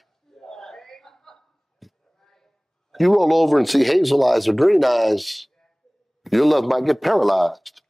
You roll over and see hazel eyes or green eyes, your love might get paralyzed.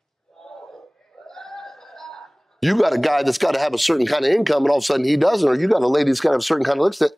You got a guy that's got to have a certain kind of income, and all of a sudden he doesn't, or you got a lady that's got to have a certain kind of looks that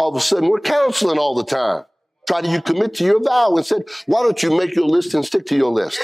all of a sudden we're counseling all the time. Try to you commit to your vow and said, why don't you make your list and stick to your list?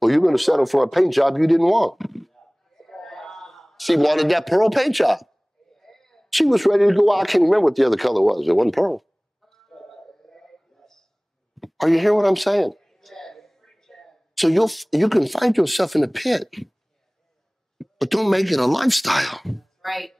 Well, you're going to settle for a paint job you didn't want. She wanted that pearl paint job. She was ready to go out. I can't remember what the other color was. It wasn't pearl. Are you hearing what I'm saying? So you'll you can find yourself in a pit, but don't make it a lifestyle. Right.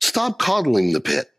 Stop coddling the pit.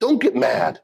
Don't get mad.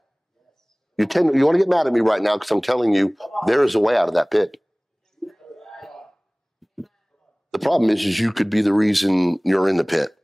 You tend you want to get mad at me right now because I'm telling you there is a way out of that pit. The problem is, is you could be the reason you're in the pit.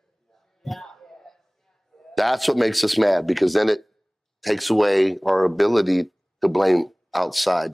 That's what makes us mad because then it takes away our ability to blame outside.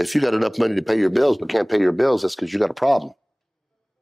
If you got enough money to pay your bills but can't pay your bills, that's because you got a problem.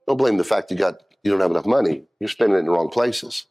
Don't blame the fact you got you don't have enough money. You're spending it in the wrong places.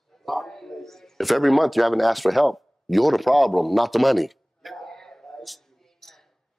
If every month you haven't asked for help, you're the problem, not the money.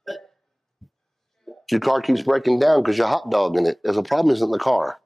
If your car keeps breaking down because you're hot dogging it, there's a problem isn't the car.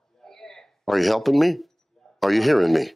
Are you helping me? Are you hearing me?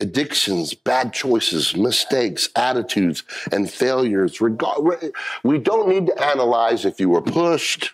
Addictions, bad choices, mistakes, attitudes, and failures. We don't need to analyze if you were pushed,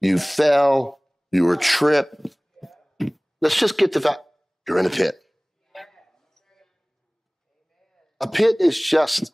you fell, you were tripped. Let's just get to that. you're in a pit. A pit is just,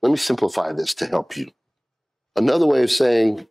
let me simplify this to help you. Another way of saying,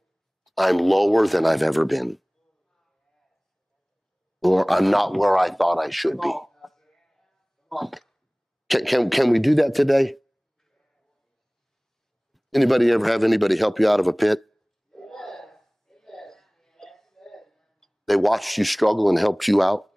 I'm lower than I've ever been. Or I'm not where I thought I should be. Can, can, can we do that today? Anybody ever have anybody help you out of a pit? They watched you struggle and helped you out.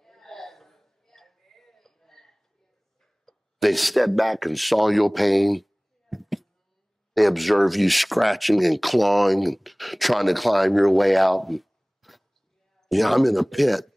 They stepped back and saw your pain. They observed you scratching and clawing and trying to climb your way out. Yeah, I'm in a pit.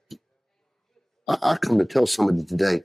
I, I come to tell somebody today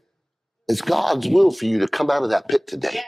it's God's will for you to come out of that pit today.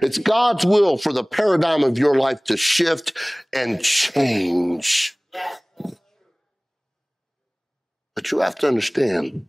It's God's will for the paradigm of your life to shift and change. But you have to understand,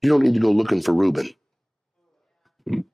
you don't need to go looking for Reuben. You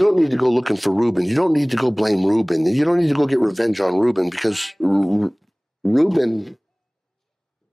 don't need to go looking for Reuben. You don't need to go blame Reuben. You don't need to go get revenge on Reuben because Reuben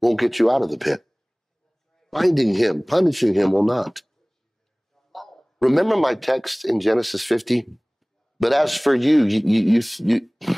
won't get you out of the pit. Finding him, punishing him will not. Remember my text in Genesis 50? But as for you, you, you, you, you,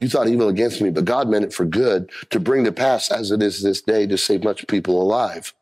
you thought evil against me, but God meant it for good to bring to pass as it is this day to save much people alive.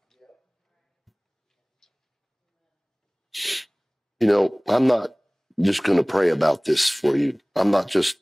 You know, I'm not just going to pray about this for you. I'm not just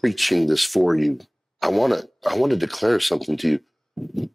preaching this for you. I want to I want to declare something to you.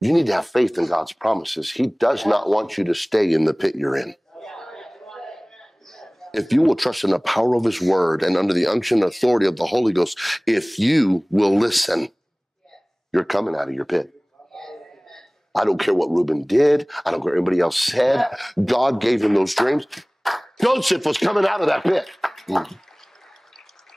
You need to have faith in God's promises. He does not want you to stay in the pit you're in. If you will trust in the power of His word and under the unction and authority of the Holy Ghost, if you will listen, you're coming out of your pit. I don't care what Reuben did. I don't care what anybody else said. God gave him those dreams. Joseph was coming out of that pit.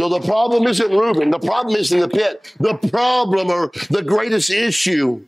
So the problem isn't Reuben. The problem is in the pit. The problem or the greatest issue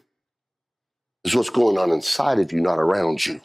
is what's going on inside of you, not around you.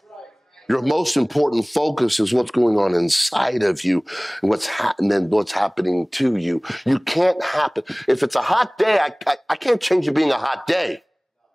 Your most important focus is what's going on inside of you and what's happening, what's happening to you. You can't happen. If it's a hot day, I, I, I can't change it being a hot day.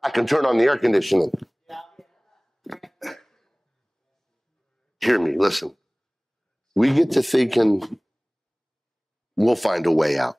I can turn on the air conditioning. Hear me, listen. We get to thinking we'll find a way out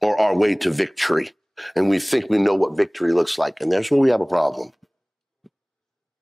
or our way to victory. And we think we know what victory looks like. And there's where we have a problem.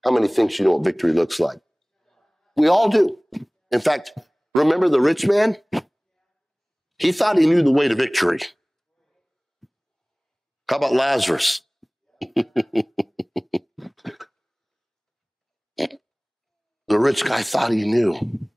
How many thinks you know what victory looks like? We all do. In fact, remember the rich man? He thought he knew the way to victory. How about Lazarus? the rich guy thought he knew.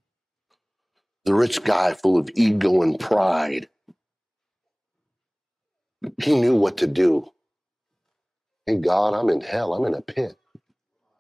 The rich guy, full of ego and pride, he knew what to do. Hey, God, I'm in hell. I'm in a pit.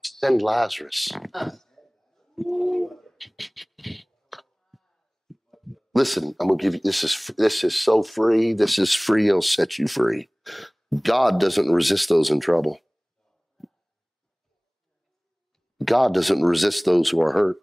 Send Lazarus. Listen, I'm gonna give you this is this is so free. This is free. It'll set you free. God doesn't resist those in trouble. God doesn't resist those who are hurt.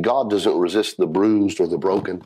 God doesn't resist the bruised or the broken.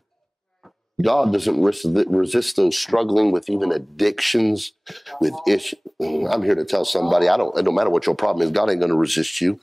God doesn't resist those struggling with even addictions, with issues. Mm, I'm here to tell somebody, I don't, it don't matter what your problem is, God ain't going to resist you.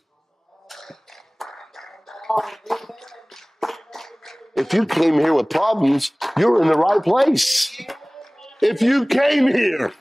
If you came here with problems, you're in the right place. If you came here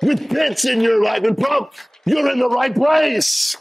with pits in your life and problems, you're in the right place.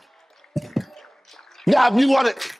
Now, if you want to,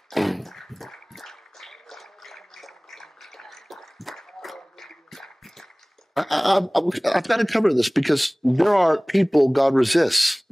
I, have got to cover this because there are people God resists.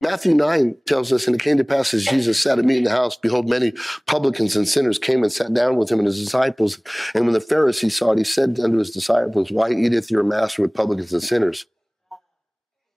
Matthew 9 tells us, and it came to pass as Jesus sat at meat in the house, behold, many publicans and sinners came and sat down with him and his disciples. And when the Pharisee saw it, he said unto his disciples, Why eateth your master with publicans and sinners?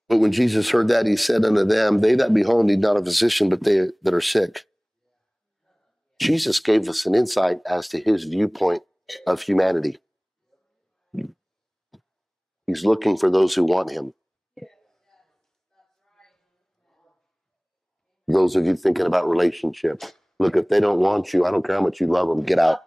But when Jesus heard that, he said unto them, They that be whole need not a physician, but they that are sick. Jesus gave us an insight as to his viewpoint of humanity. He's looking for those who want him. Those of you thinking about relationship, look, if they don't want you, I don't care how much you love them, get out.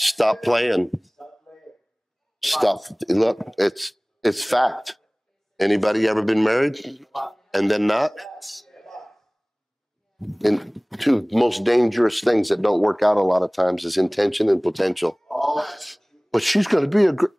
Stop playing. Stop. Look, it's it's fact. Anybody ever been married and then not? And two most dangerous things that don't work out a lot of times is intention and potential. But she's going to be a great.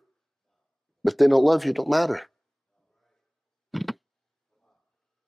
If they don't love you, don't matter.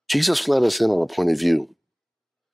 Jesus let us in on a point of view.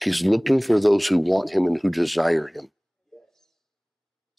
He's looking for those who want him and who desire him.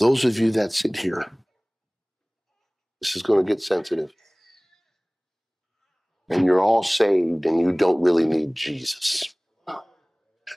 Those of you that sit here, this is going to get sensitive. And you're all saved and you don't really need Jesus.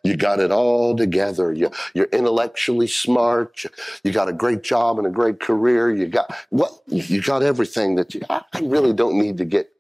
You got it all together. You, you're intellectually smart. You, you got a great job and a great career. You got what? You got everything that you. I really don't need to get.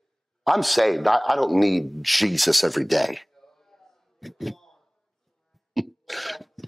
I'm saved. I, I don't need Jesus every day.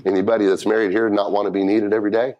Anybody that's married here not want to be needed every day?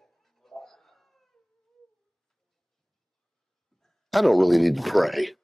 I don't really need to pray.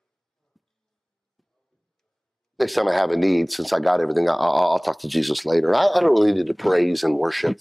Next time I have a need, since I got everything, I'll, I'll talk to Jesus later. I, I don't really need to praise and worship.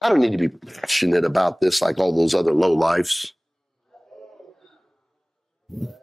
I don't need to be passionate about this like all those other low lives.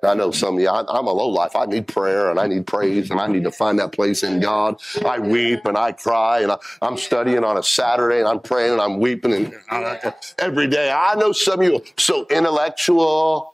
I know some of you, I, am a low life. I need prayer and I need praise and I need to find that place in God. I weep and I cry and I, am studying on a Saturday and I'm praying and I'm weeping and uh, every day. I know some of you so intellectual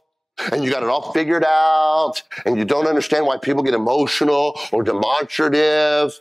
and you got it all figured out and you don't understand why people get emotional or demonstrative.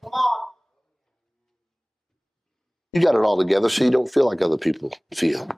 Come on. You got it all together so you don't feel like other people feel.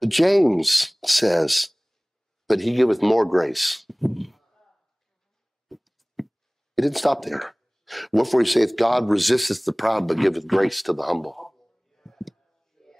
But James says, but he giveth more grace. He didn't stop there. Wherefore he saith, God resisteth the proud, but giveth grace to the humble.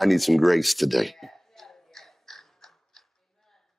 I need some grace today.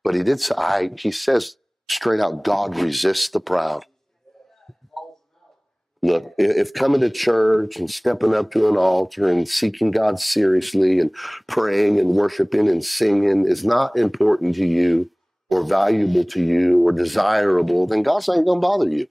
But he did say, I, he says straight out, God resists the proud. Look, if coming to church and stepping up to an altar and seeking God seriously and praying and worshiping and singing is not important to you or valuable to you or desirable, then God's not going to bother you.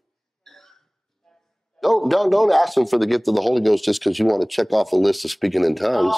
Don't, don't, don't ask him for the gift of the Holy Ghost just because you want to check off a list of speaking in tongues.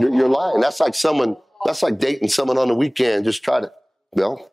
You're, you're lying. That's like someone, that's like dating someone on the weekend. Just try to, well,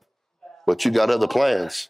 but you got other plans.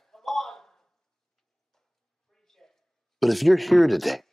But if you're here today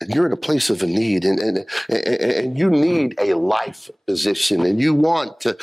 and you're in a place of a need and, and, and you need a life position and you want a,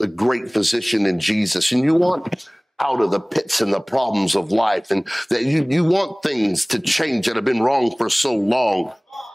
a great position in Jesus and you want out of the pits and the problems of life and that you, you want things to change that have been wrong for so long.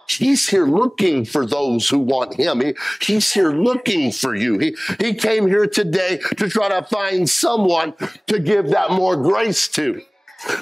He's here looking for those who want him. He, he's here looking for you. He, he came here today to try to find someone to give that more grace to.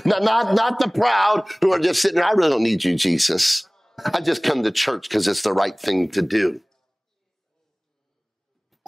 Not, not, not the proud who are just sitting. I really don't need you, Jesus. I just come to church because it's the right thing to do.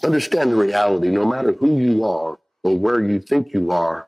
Understand the reality. No matter who you are or where you think you are,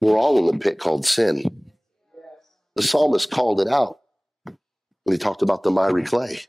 we're all in the pit called sin. The psalmist called it out when he talked about the miry clay.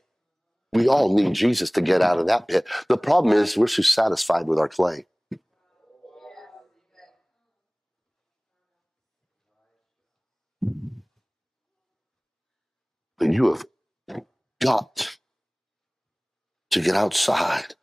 We all need Jesus to get out of that pit. The problem is we're so satisfied with our clay. But you have got to get outside,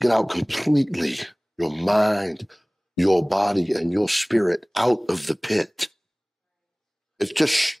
get out completely, your mind, your body, and your spirit out of the pit. It's just,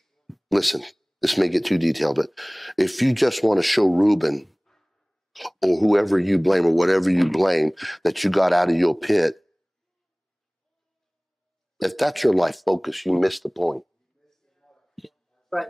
listen, this may get too detailed, but if you just want to show Reuben or whoever you blame or whatever you blame that you got out of your pit, if that's your life focus, you miss the point. Right.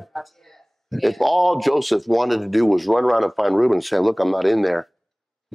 If all Joseph wanted to do was run around and find Reuben and say, Look, I'm not in there,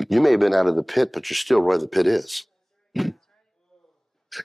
you may have been out of the pit, but you're still where the pit is.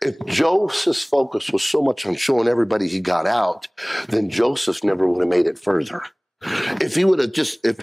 If Joseph's focus was so much on showing everybody he got out, then Joseph never would have made it further. If he would have just, if,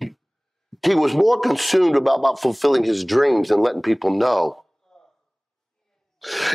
he was more consumed about, about fulfilling his dreams and letting people know.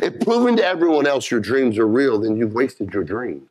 If proving to everyone else your dreams are real, then you've wasted your dreams.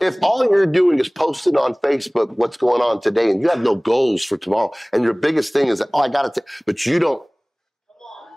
If all you're doing is posting on Facebook what's going on today and you have no goals for tomorrow, and your biggest thing is that, oh, I got to, but you don't,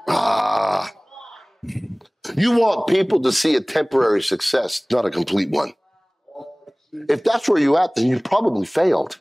ah, you want people to see a temporary success, not a complete one. If that's where you're at, then you probably failed.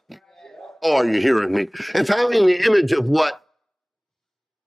Oh, are you hearing me? If having the image of what,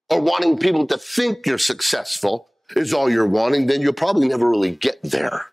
or wanting people to think you're successful is all you're wanting, then you'll probably never really get there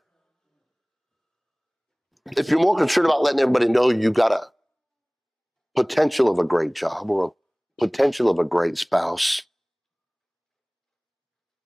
if you're more concerned about letting everybody know you've got a potential of a great job or a potential of a great spouse,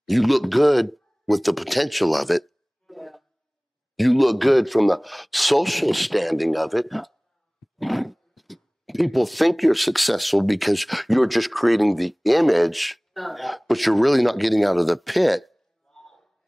you look good with the potential of it. You look good from the social standing of it. People think you're successful because you're just creating the image, but you're really not getting out of the pit.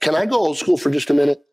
Can I go old school for just a minute?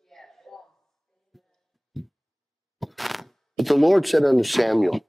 The Lord said unto Samuel,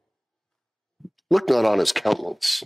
Look not on his countenance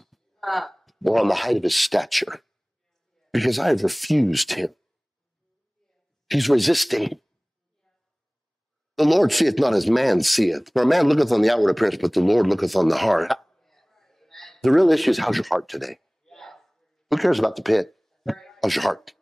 or on the height of his stature, because I have refused him. He's resisting. The Lord seeth not as man seeth. For a man looketh on the outward appearance, but the Lord looketh on the heart. The real issue is how's your heart today? Who cares about the pit? How's your heart?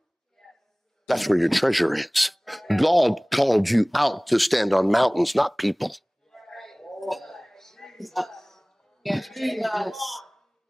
That's where your treasure is. God called you out to stand on mountains, not people. Yes,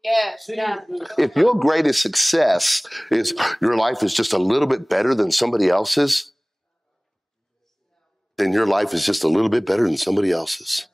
Yes, yes. If your greatest success is your life is just a little bit better than somebody else's, then your life is just a little bit better than somebody else's.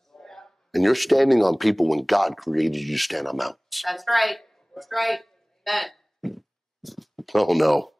And you're standing on people when God created you to stand on mountains. That's right. That's right. Amen. Oh no.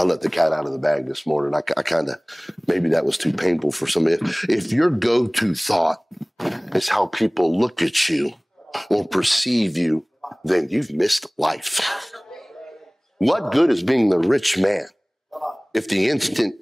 I let the cat out of the bag this morning. I, I kind of, maybe that was too painful for somebody. If your go to thought is how people look at you or perceive you, then you've missed life. What good is being the rich man if the instant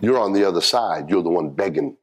you're on the other side, you're the one begging.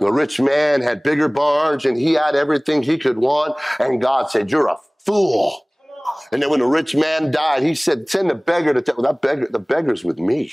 The rich man had bigger barns and he had everything he could want. And God said, You're a fool. And then when the rich man died, he said, Send the beggar to tell that beggar, the beggar's with me.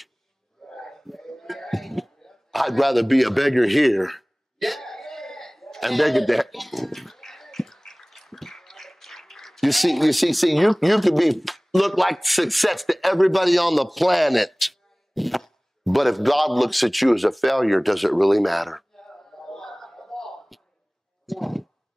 I'd rather be a beggar here and beg it there. You see, you see, see, you, you could be look like success to everybody on the planet. But if God looks at you as a failure, does it really matter?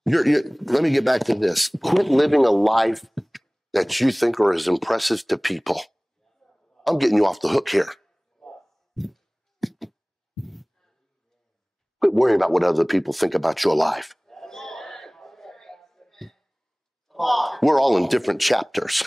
You're, you're, let me get back to this. Quit living a life that you think are as impressive to people. I'm getting you off the hook here. Quit worrying about what other people think about your life. We're all in different chapters.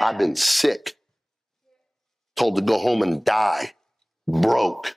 I've been sick, told to go home and die, broke.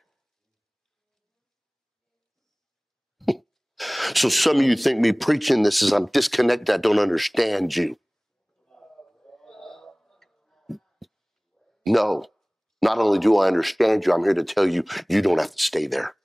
So some of you think me preaching this is I'm disconnected, I don't understand you. No, not only do I understand you, I'm here to tell you you don't have to stay there.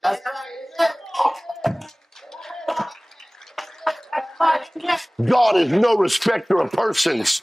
God is no respecter of persons.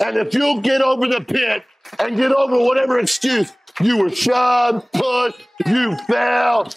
And if you'll get over the pit and get over whatever excuse, you were shoved, pushed, you fell.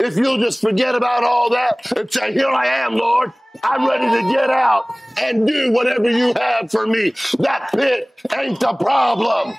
If you'll just forget about all that and say, Here I am, Lord, I'm ready to get out and do whatever you have for me. That pit ain't the problem.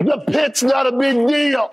The pit's not a big deal.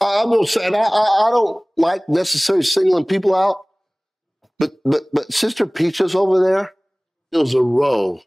I will say, I, I, I don't like necessarily singling people out, but but but Sister Peaches over there, there's a row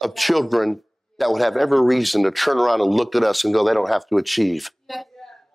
of children that would have every reason to turn around and look at us and go, they don't have to achieve.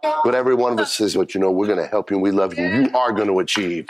But every one of us says, but you know, we're going to help you and we love you. You are going to achieve.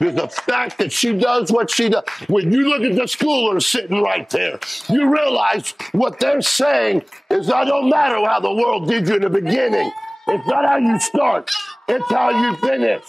The fact that she does what she does, when you look at the schoolers sitting right there, you realize what they're saying is I don't matter how the world did you in the beginning. It's not how you start, it's how you finish.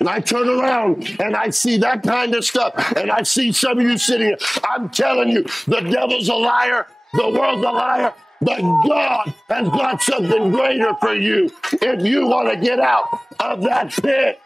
And I turn around and I see that kind of stuff, and I see some of you sitting here. I'm telling you, the devil's a liar, the world's a liar, but God has got something greater for you if you want to get out of that pit.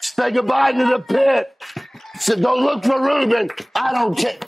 Say goodbye to the pit. So don't look for Reuben. I don't care.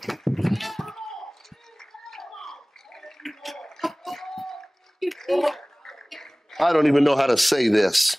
I don't even know how to say this.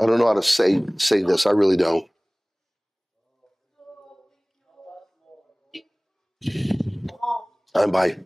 I don't know how to say say this. I really don't. I'm by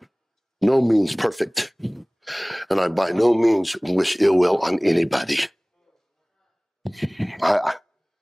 no means perfect, and I by no means wish ill will on anybody. I,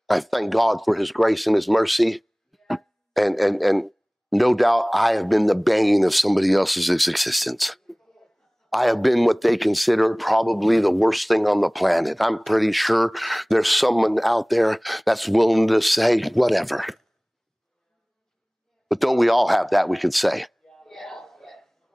I thank God for His grace and His mercy, and and and no doubt I have been the banging of somebody else's existence. I have been what they consider probably the worst thing on the planet. I'm pretty sure there's someone out there that's willing to say whatever. But don't we all have that we could say?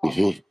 Mhm.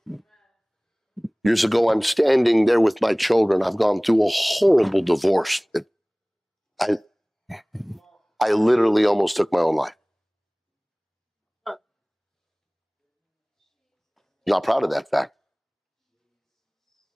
Years ago, I'm standing there with my children. I've gone through a horrible divorce. I, I literally almost took my own life. Not proud of that fact.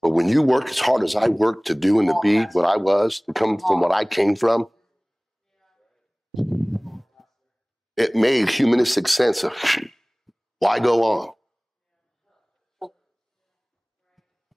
But when you work as hard as I worked to do and to be what I was, to come from what I came from, it made humanistic sense of why go on.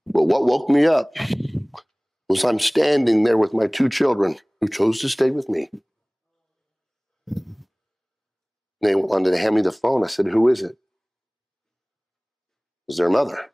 But what woke me up was I'm standing there with my two children who chose to stay with me. They wanted to hand me the phone. I said, Who is it? It was their mother.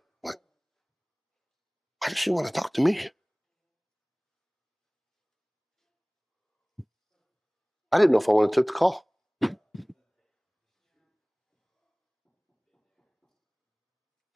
Why does she want to talk to me? I didn't know if I wanted to take the call.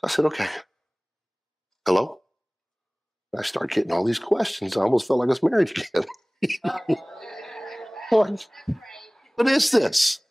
I said, okay. Hello? I start getting all these questions. I almost felt like I was married again. what, what is this?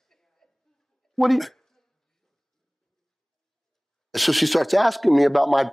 What do you? So she starts asking me about my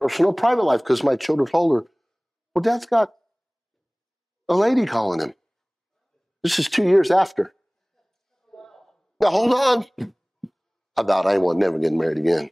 personal private life because my children told her, well, dad's got a lady calling him. This is two years after. Now, hold on. I thought I was never getting married again.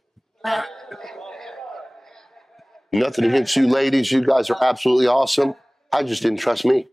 Nothing against you ladies. You guys are absolutely awesome. I just didn't trust me.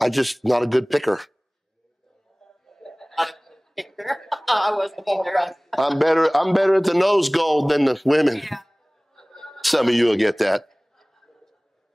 I just not a good picker. I wasn't either. I'm better. I'm better at the nose gold than the women. Yeah. Some of you will get that.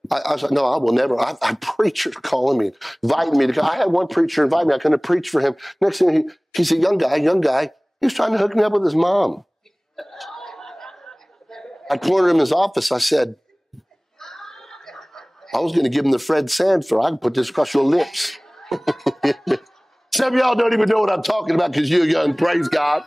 I, I was like, no, I will never. I, I preacher calling me, inviting me to Come. I had one preacher invite me. I couldn't preach for him. Next thing he, he's a young guy, young guy. He was trying to hook me up with his mom. I cornered him in his office. I said, I was going to give him the Fred Sanford. I can put this across your lips. Some of y'all don't even know what I'm talking about because you're young, praise God.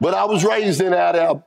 But I was raised in that. Uh,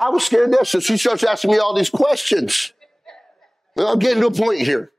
I was scared there, so she starts asking me all these questions. I'm getting to a point here.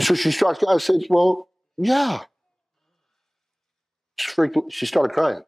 So she starts, I said, Well, yeah. She, freaking, she started crying.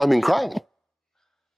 I mean, crying.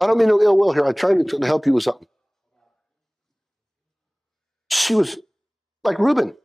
I don't mean no ill will here. I'm trying to help you with something. She was like Reuben.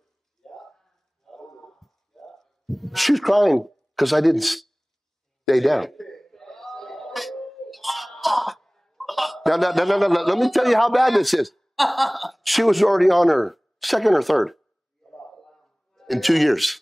She was crying because I didn't stay down. Now, now, now, now, now, let me tell you how bad this is. She was already on her second or third in two years.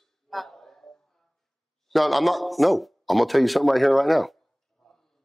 No, I'm not. No, I'm gonna tell you something right here, right now.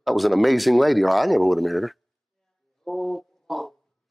That was an amazing lady, or I never would have married her.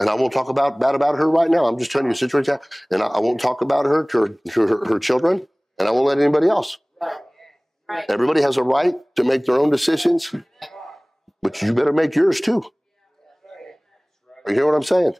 And I won't talk about bad about her right now. I'm just telling you a situation, and I, I won't talk about her to, her to her, her children, and I won't let anybody else. Right. Everybody has a right to make their own decisions, but you better make yours too. You hear what I'm saying?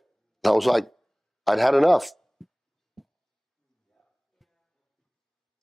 I was like, I'd had enough.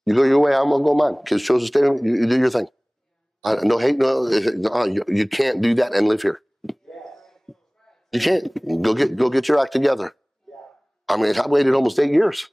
You go your way, I'm gonna go mine. Kids chose to stay. You, you do your thing. I, no hate, no. uh, you, you can't do that and live here. You can't. Go get go get your act together. I mean, I waited almost eight years.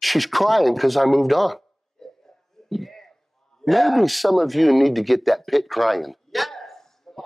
She's crying because I moved on. Maybe some of you need to get that pit crying.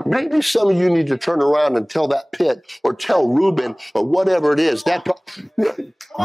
Maybe some of you need to turn around and tell that pit or tell Reuben or whatever it is. That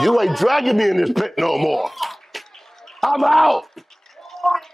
you ain't dragging me in this pit no more. I'm out.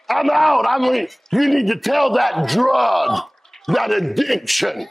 I'm out. I'm leaving. You need to tell that drug, that addiction,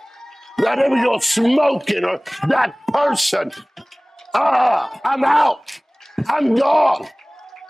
that ever you're smoking or that person. Ah, I'm out. I'm gone.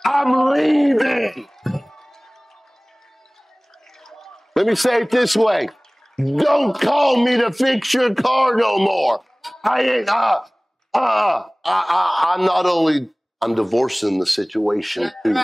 I'm leaving. Let me say it this way. Don't call me to fix your car no more. I ain't, uh, uh, I, I, I'm not only, I'm divorcing the situation too.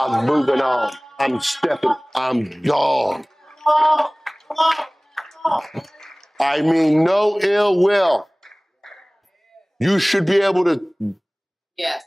I'm moving on. I'm stepping, I'm gone. I mean, no ill will. You should be able to Yes.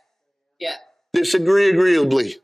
Yes. disagree agreeably.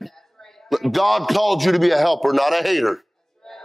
God called you to be a helper, not a hater.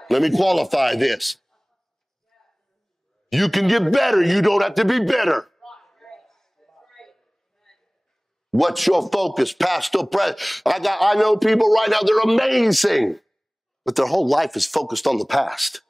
Let me qualify this. You can get better, you don't have to be better. What's your focus, past or present? I got I know people right now, they're amazing, but their whole life is focused on the past.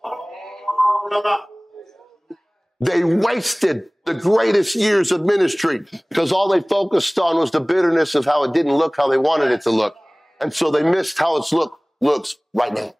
They wasted the greatest years of ministry because all they focused on was the bitterness of how it didn't look how they wanted it to look. And so they missed how it's look looks right now.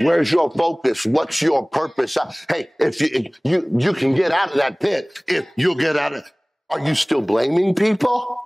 Where's your focus? What's your purpose? Uh, Hey, if you you you can get out of that pit, if you'll get out of are you still blaming people?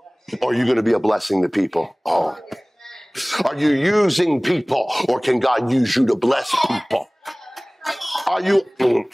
Or are you going to be a blessing to people? Oh. Are you using people or can God use you to bless people? Are you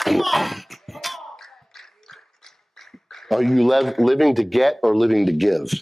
Are you lev- living to get or living to give?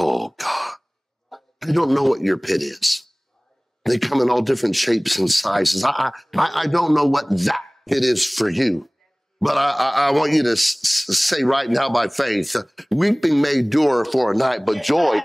Oh God. I don't know what your pit is. They come in all different shapes and sizes. I, I, I don't know what that pit is for you. But I, I, want you to s- say right now by faith, weeping may endure for a night, but joy.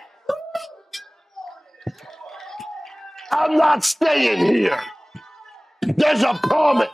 I'm not staying here. There's a promise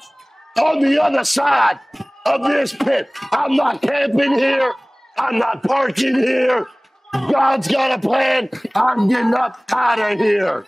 on the other side of this pit. I'm not camping here. I'm not parking here. God's got a plan. I'm getting up out of here.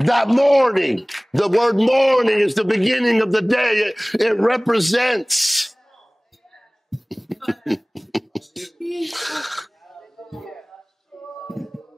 That morning, the word morning is the beginning of the day. It, it represents.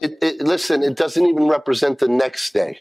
It, it, listen, it doesn't even represent the next day.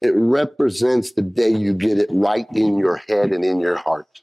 It represents the day you get it right in your head and in your heart.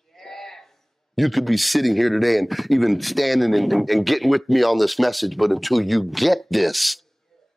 You could be sitting here today and even standing and, and, and getting with me on this message, but until you get this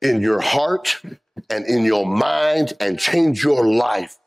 in your heart and in your mind and change your life,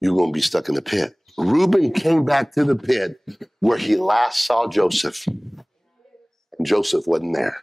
you're going to be stuck in the pit. Reuben came back to the pit where he last saw Joseph, and Joseph wasn't there.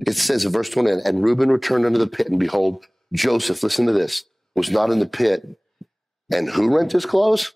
It says in verse 20, and Reuben returned unto the pit, and behold, Joseph, listen to this, was not in the pit. And who rent his clothes?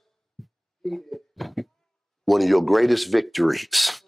One of your greatest victories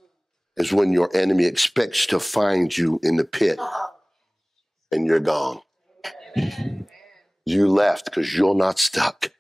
is when your enemy expects to find you in the pit and you're gone. You left because you're not stuck.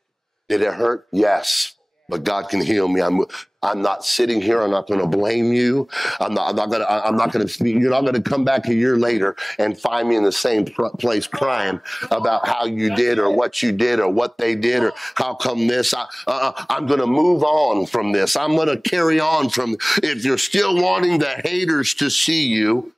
Did it hurt? Yes. But God can heal me. I'm I'm not sitting here. I'm not going to blame you. I'm not. I'm not going to. I'm not going to. You're not going to come back a year later and find me in the same place crying about how you did or what you did or what they did or how come this. I, uh, I'm going to move on from this. I'm going to carry on from. If you're still wanting the haters to see you,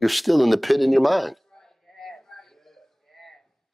you're still in the pit in your mind.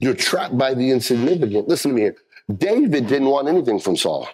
You're trapped by the insignificant. Listen to me here. David didn't want anything from Saul.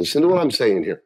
Listen to what I'm saying here.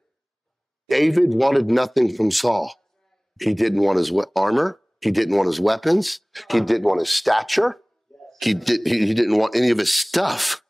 David wanted nothing from Saul. He didn't want his armor. He didn't want his weapons. He didn't want his stature. He, did, he, he didn't want any of his stuff.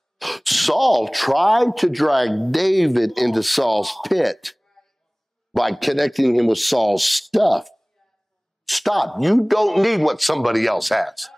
Saul tried to drag David into Saul's pit by connecting him with Saul's stuff. Stop. You don't need what somebody else has.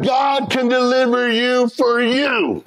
God can deliver you for you.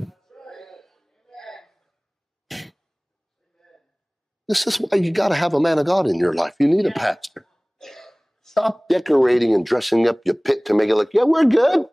This is why you got to have a man of God in your life. You need a pastor. Stop decorating and dressing up your pit to make it look, yeah, we're good.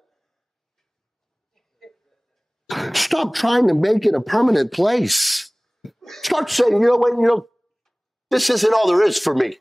Stop trying to make it a permanent place. Start saying, you know what, you know, this isn't all there is for me.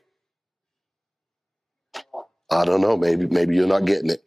I don't know, maybe, maybe you're not getting it.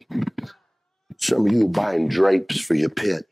Some of you are buying drapes for your pit.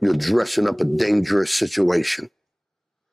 You're dressing up a dangerous situation.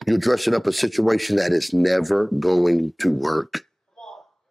You're dressing up a situation that is never going to work.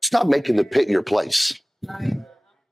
Stop making the pit your place.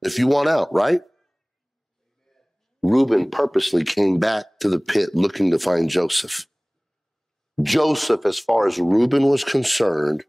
If you want out, right? Reuben purposely came back to the pit looking to find Joseph. Joseph, as far as Reuben was concerned,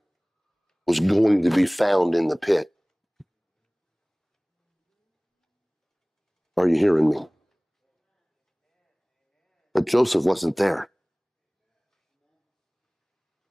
was going to be found in the pit. Are you hearing me? But Joseph wasn't there.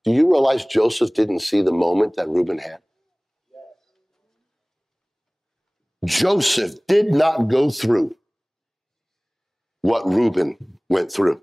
Do you realize Joseph didn't see the moment that Reuben had? Joseph did not go through what Reuben went through.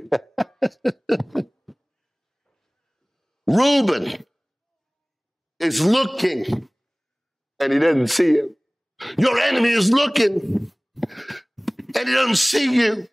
Reuben is looking and he didn't see him. Your enemy is looking and he doesn't see you.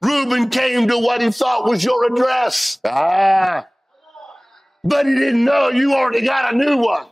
Reuben came to what he thought was your address. Ah. But he didn't know you already got a new one.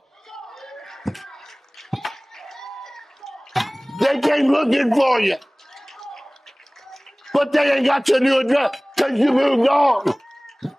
They came looking for you. But they ain't got your new address because you moved on.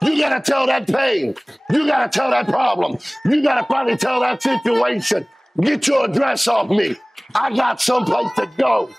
You got to tell that pain. You got to tell that problem. You got to finally tell that situation. Get your address off me. I got someplace to go.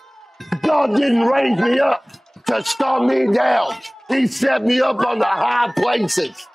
God didn't raise me up to stomp me down. He set me up on the high places.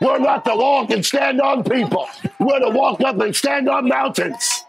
We're not to walk and stand on people. We're to walk up and stand on mountains.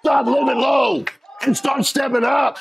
Stop living low and start stepping up.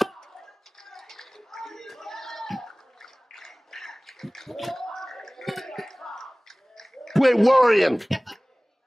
Quit worrying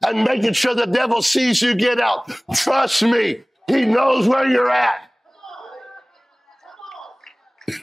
and making sure the devil sees you get out. Trust me, he knows where you're at.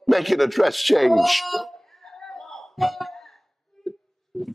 Making a dress change.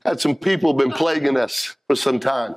Had some people been plaguing us for some time.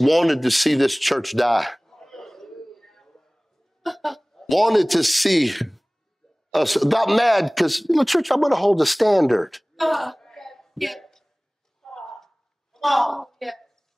Wanted to see this church die. Wanted to see us got mad because you know, church, I'm gonna hold a standard.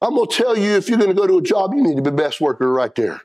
I'm gonna tell you if you're gonna go to a job, you need to be best worker right there.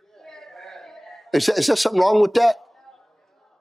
Is, that, is there something wrong with that?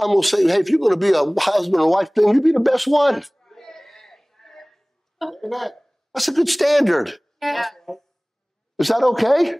I'm gonna say, hey, if you're gonna be a husband or wife, then you be the best one. That's a good standard. Yeah. Is that okay?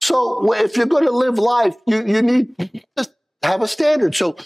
So if you're gonna live life, you, you need to have a standard. So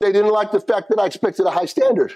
they didn't like the fact that I expected a high standard.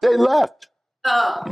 They left. Oh.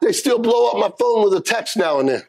They still blow up my phone with a text now and then.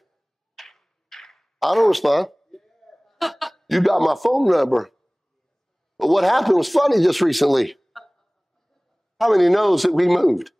I don't respond. You got my phone number. But what happened was funny just recently. How many knows that we moved?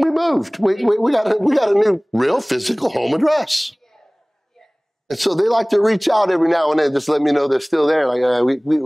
We moved. We, we, we, got a, we got a new real physical home address. And so they like to reach out every now and then, just let me know they're still there. Like, uh, we, we,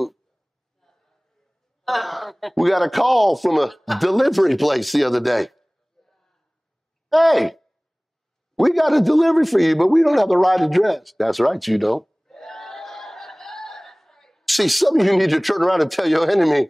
we got a call from a delivery place the other day. Hey, we got a delivery for you, but we don't have the right address. That's right, you don't. See, some of you need to turn around and tell your enemy,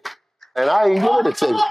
and I ain't giving it to you.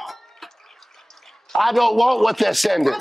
I don't want what they're sending.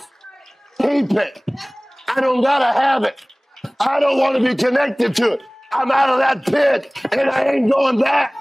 Keep it. I don't gotta have it. I don't want to be connected to it. I'm out of that pit, and I ain't going back.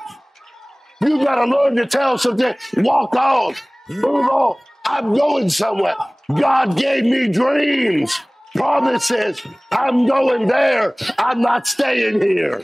You gotta learn to tell something. Walk on. Move on. I'm going somewhere. God gave me dreams, promises. I'm going there. I'm not staying here.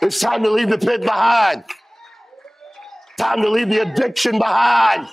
It's time to leave the pit behind. Time to leave the addiction behind.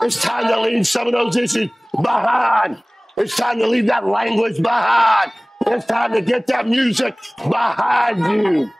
It's time to leave some of those issues behind. It's time to leave that language behind. It's time to get that music behind you.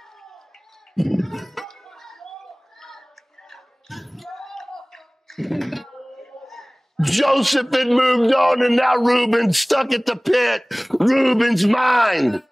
Joseph had moved on, and now Reuben's stuck at the pit. Reuben's mind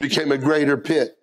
became a greater pit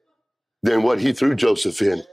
than what he threw Joseph in.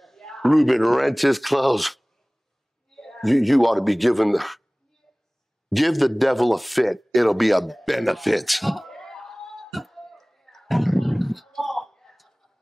Reuben rent his clothes. You, you ought to be given, the, give the devil a fit. It'll be a benefit.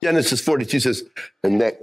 Genesis 42 says, and they,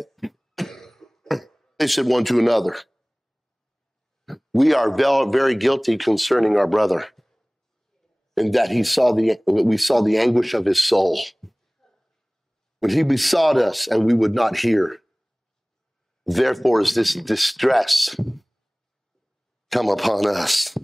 they said one to another, we are very guilty concerning our brother, in that he saw the we saw the anguish of his soul when he besought us and we would not hear. Therefore is this distress come upon us.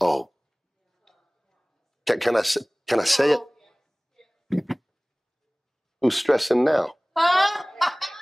Oh, can, can I can I say it? Who's stressing now?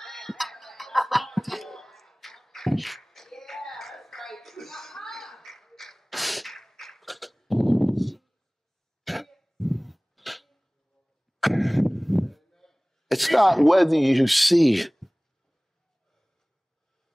It's not whether you see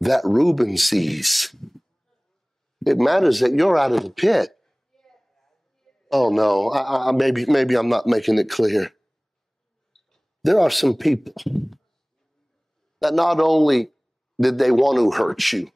that Reuben sees. It matters that you're out of the pit. Oh no, I, I, maybe maybe I'm not making it clear. There are some people that not only did they want to hurt you,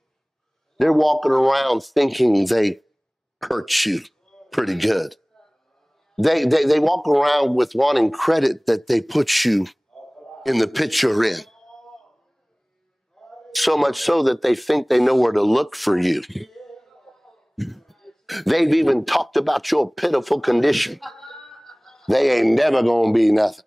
they're walking around thinking they hurt you pretty good. They, they, they walk around with wanting credit that they put you in the pit you're in. So much so that they think they know where to look for you. They've even talked about your pitiful condition. They ain't never gonna be nothing.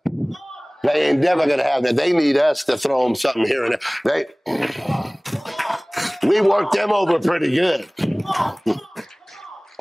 They ain't never gonna have that. They need us to throw them something here and there. They, we worked them over pretty good.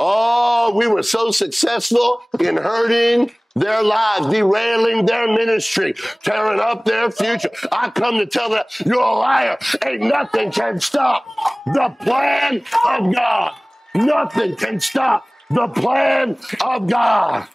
Oh, we were so successful in hurting their lives, derailing their ministry, tearing up their future. I come to tell them, you're a liar. Ain't nothing can stop the plan of God. Nothing can stop the plan of God.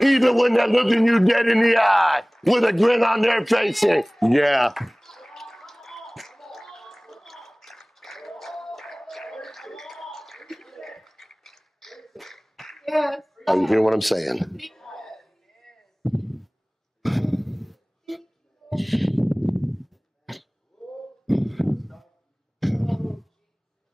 Even when they're looking you dead in the eye with a grin on their face saying, yeah. Yes. Are you hearing what I'm saying?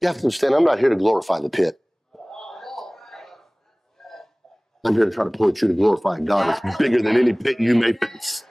You have to understand, I'm not here to glorify the pit. I'm here to try to point you to glorify God. It's bigger than any pit you may face.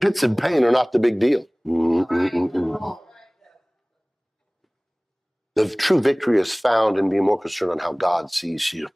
Pits and pain are not the big deal. Mm-mm-mm-mm. The true victory is found in being more concerned on how God sees you.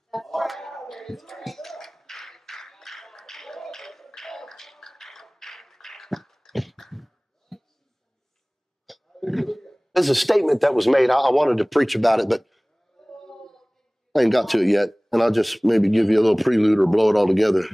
There's a statement that was made. I, I wanted to preach about it, but I ain't got to it yet. And I'll just maybe give you a little prelude or blow it all together.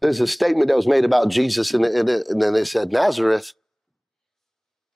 There's a statement that was made about Jesus, and, and, and then they said, Nazareth,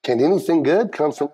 can anything good come from?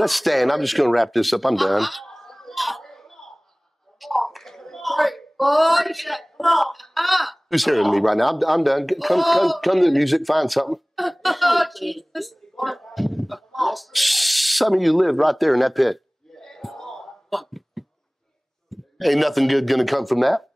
Let's stand. I'm just going to wrap this up. I'm done. Who's hearing me right now? I'm, I'm done. Come, come, come to the music. Find something. Some of you live right there in that pit. Ain't nothing good going to come from that.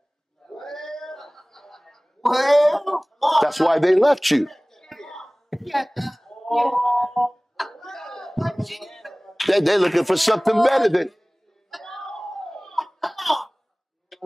That's why they left you. They, they're looking for something better than.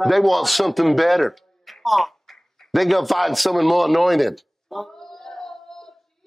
They want something better. They gonna find someone more anointed.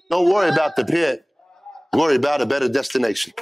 Don't worry about the pit. Worry about a better destination.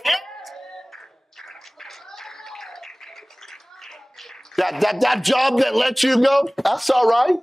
That, that, that job that let you go, that's all right.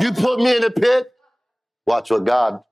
You put me in a pit. Watch what God.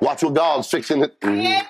Watch what God's fixing it. Mm.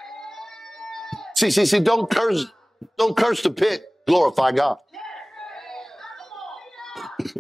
See, see, see, don't curse, don't curse the pit. Glorify God.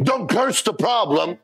Don't curse the problem.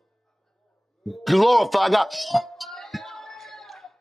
Glorify God.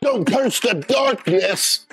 Don't curse the darkness.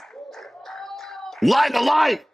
Light a light.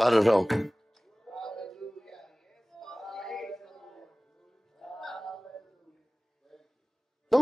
I don't know.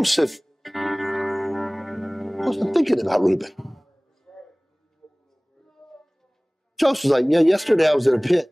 Joseph wasn't thinking about Reuben. Joseph was like, Yeah, yesterday I was in a pit.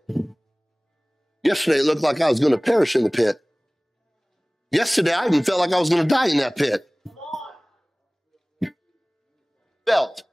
Yesterday it looked like I was going to perish in the pit. Yesterday I even felt like I was going to die in that pit. Felt.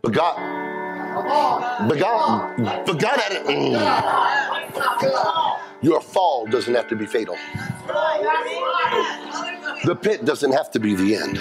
But God, but God, but God it. Mm. Your fall doesn't have to be fatal. The pit doesn't have to be the end.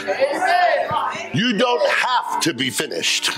You don't have to be finished.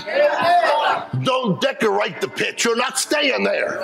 Don't decorate the pit. You're not staying there.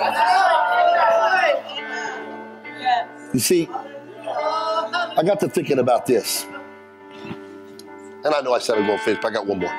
You see, I got to thinking about this. And I know I said I'm won't finish, but I got one more.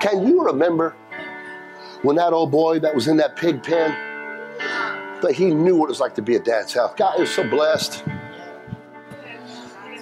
Can you remember when that old boy that was in that pig pen, that he knew what it was like to be at dad's house? God, he was so blessed.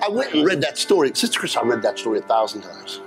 I went and read that story. Sister Chris, I read that story a thousand times.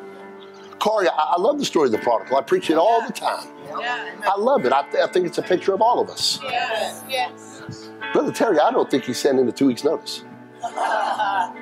Corey, I, I love the story of the prodigal. I preach it all the time. I love it. I, th- I think it's a picture of all of us. Yes, yes. Brother Terry, I don't think he sent in a two weeks notice. I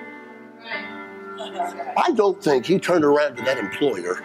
don't think he turned around to that employer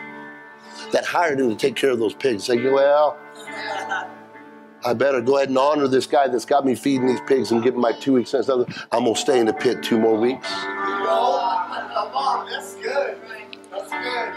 that hired him to take care of those pigs and say, well, I better go ahead and honor this guy that's got me feeding these pigs and give him my two weeks. Notice. I'm going to stay in the pit two more weeks. That's good. That's good.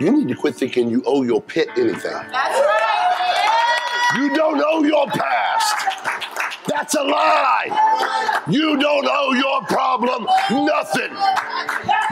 You need to quit thinking you owe your pit anything. That's right. You don't owe your past. That's a lie. You don't owe your problem nothing.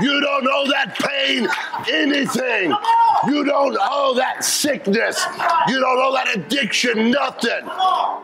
You don't owe that pain anything. You don't owe that sickness. You don't owe that addiction nothing. Oh,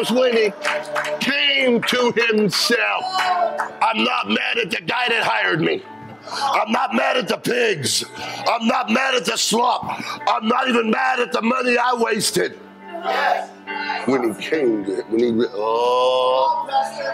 was when he came to himself. I'm not mad at the guy that hired me. I'm not mad at the pigs. I'm not mad at the slop. I'm not even mad at the money I wasted. When he came to it, when he, oh,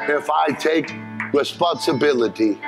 if I take responsibility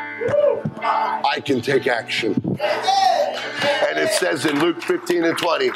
I can take action. And it says in Luke 15 and 20,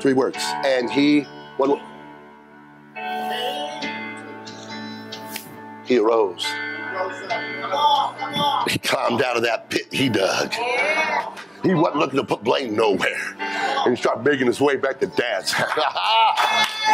three words. And he, one, he arose. He climbed out of that pit he dug. He wasn't looking to put blame nowhere. And he started making his way back to dad's.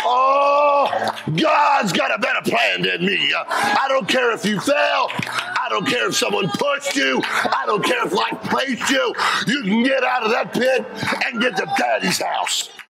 oh, God's got a better plan than me. I don't care if you fell. I don't care if someone pushed you. I don't care if life placed you. You can get out of that pit and get to daddy's house.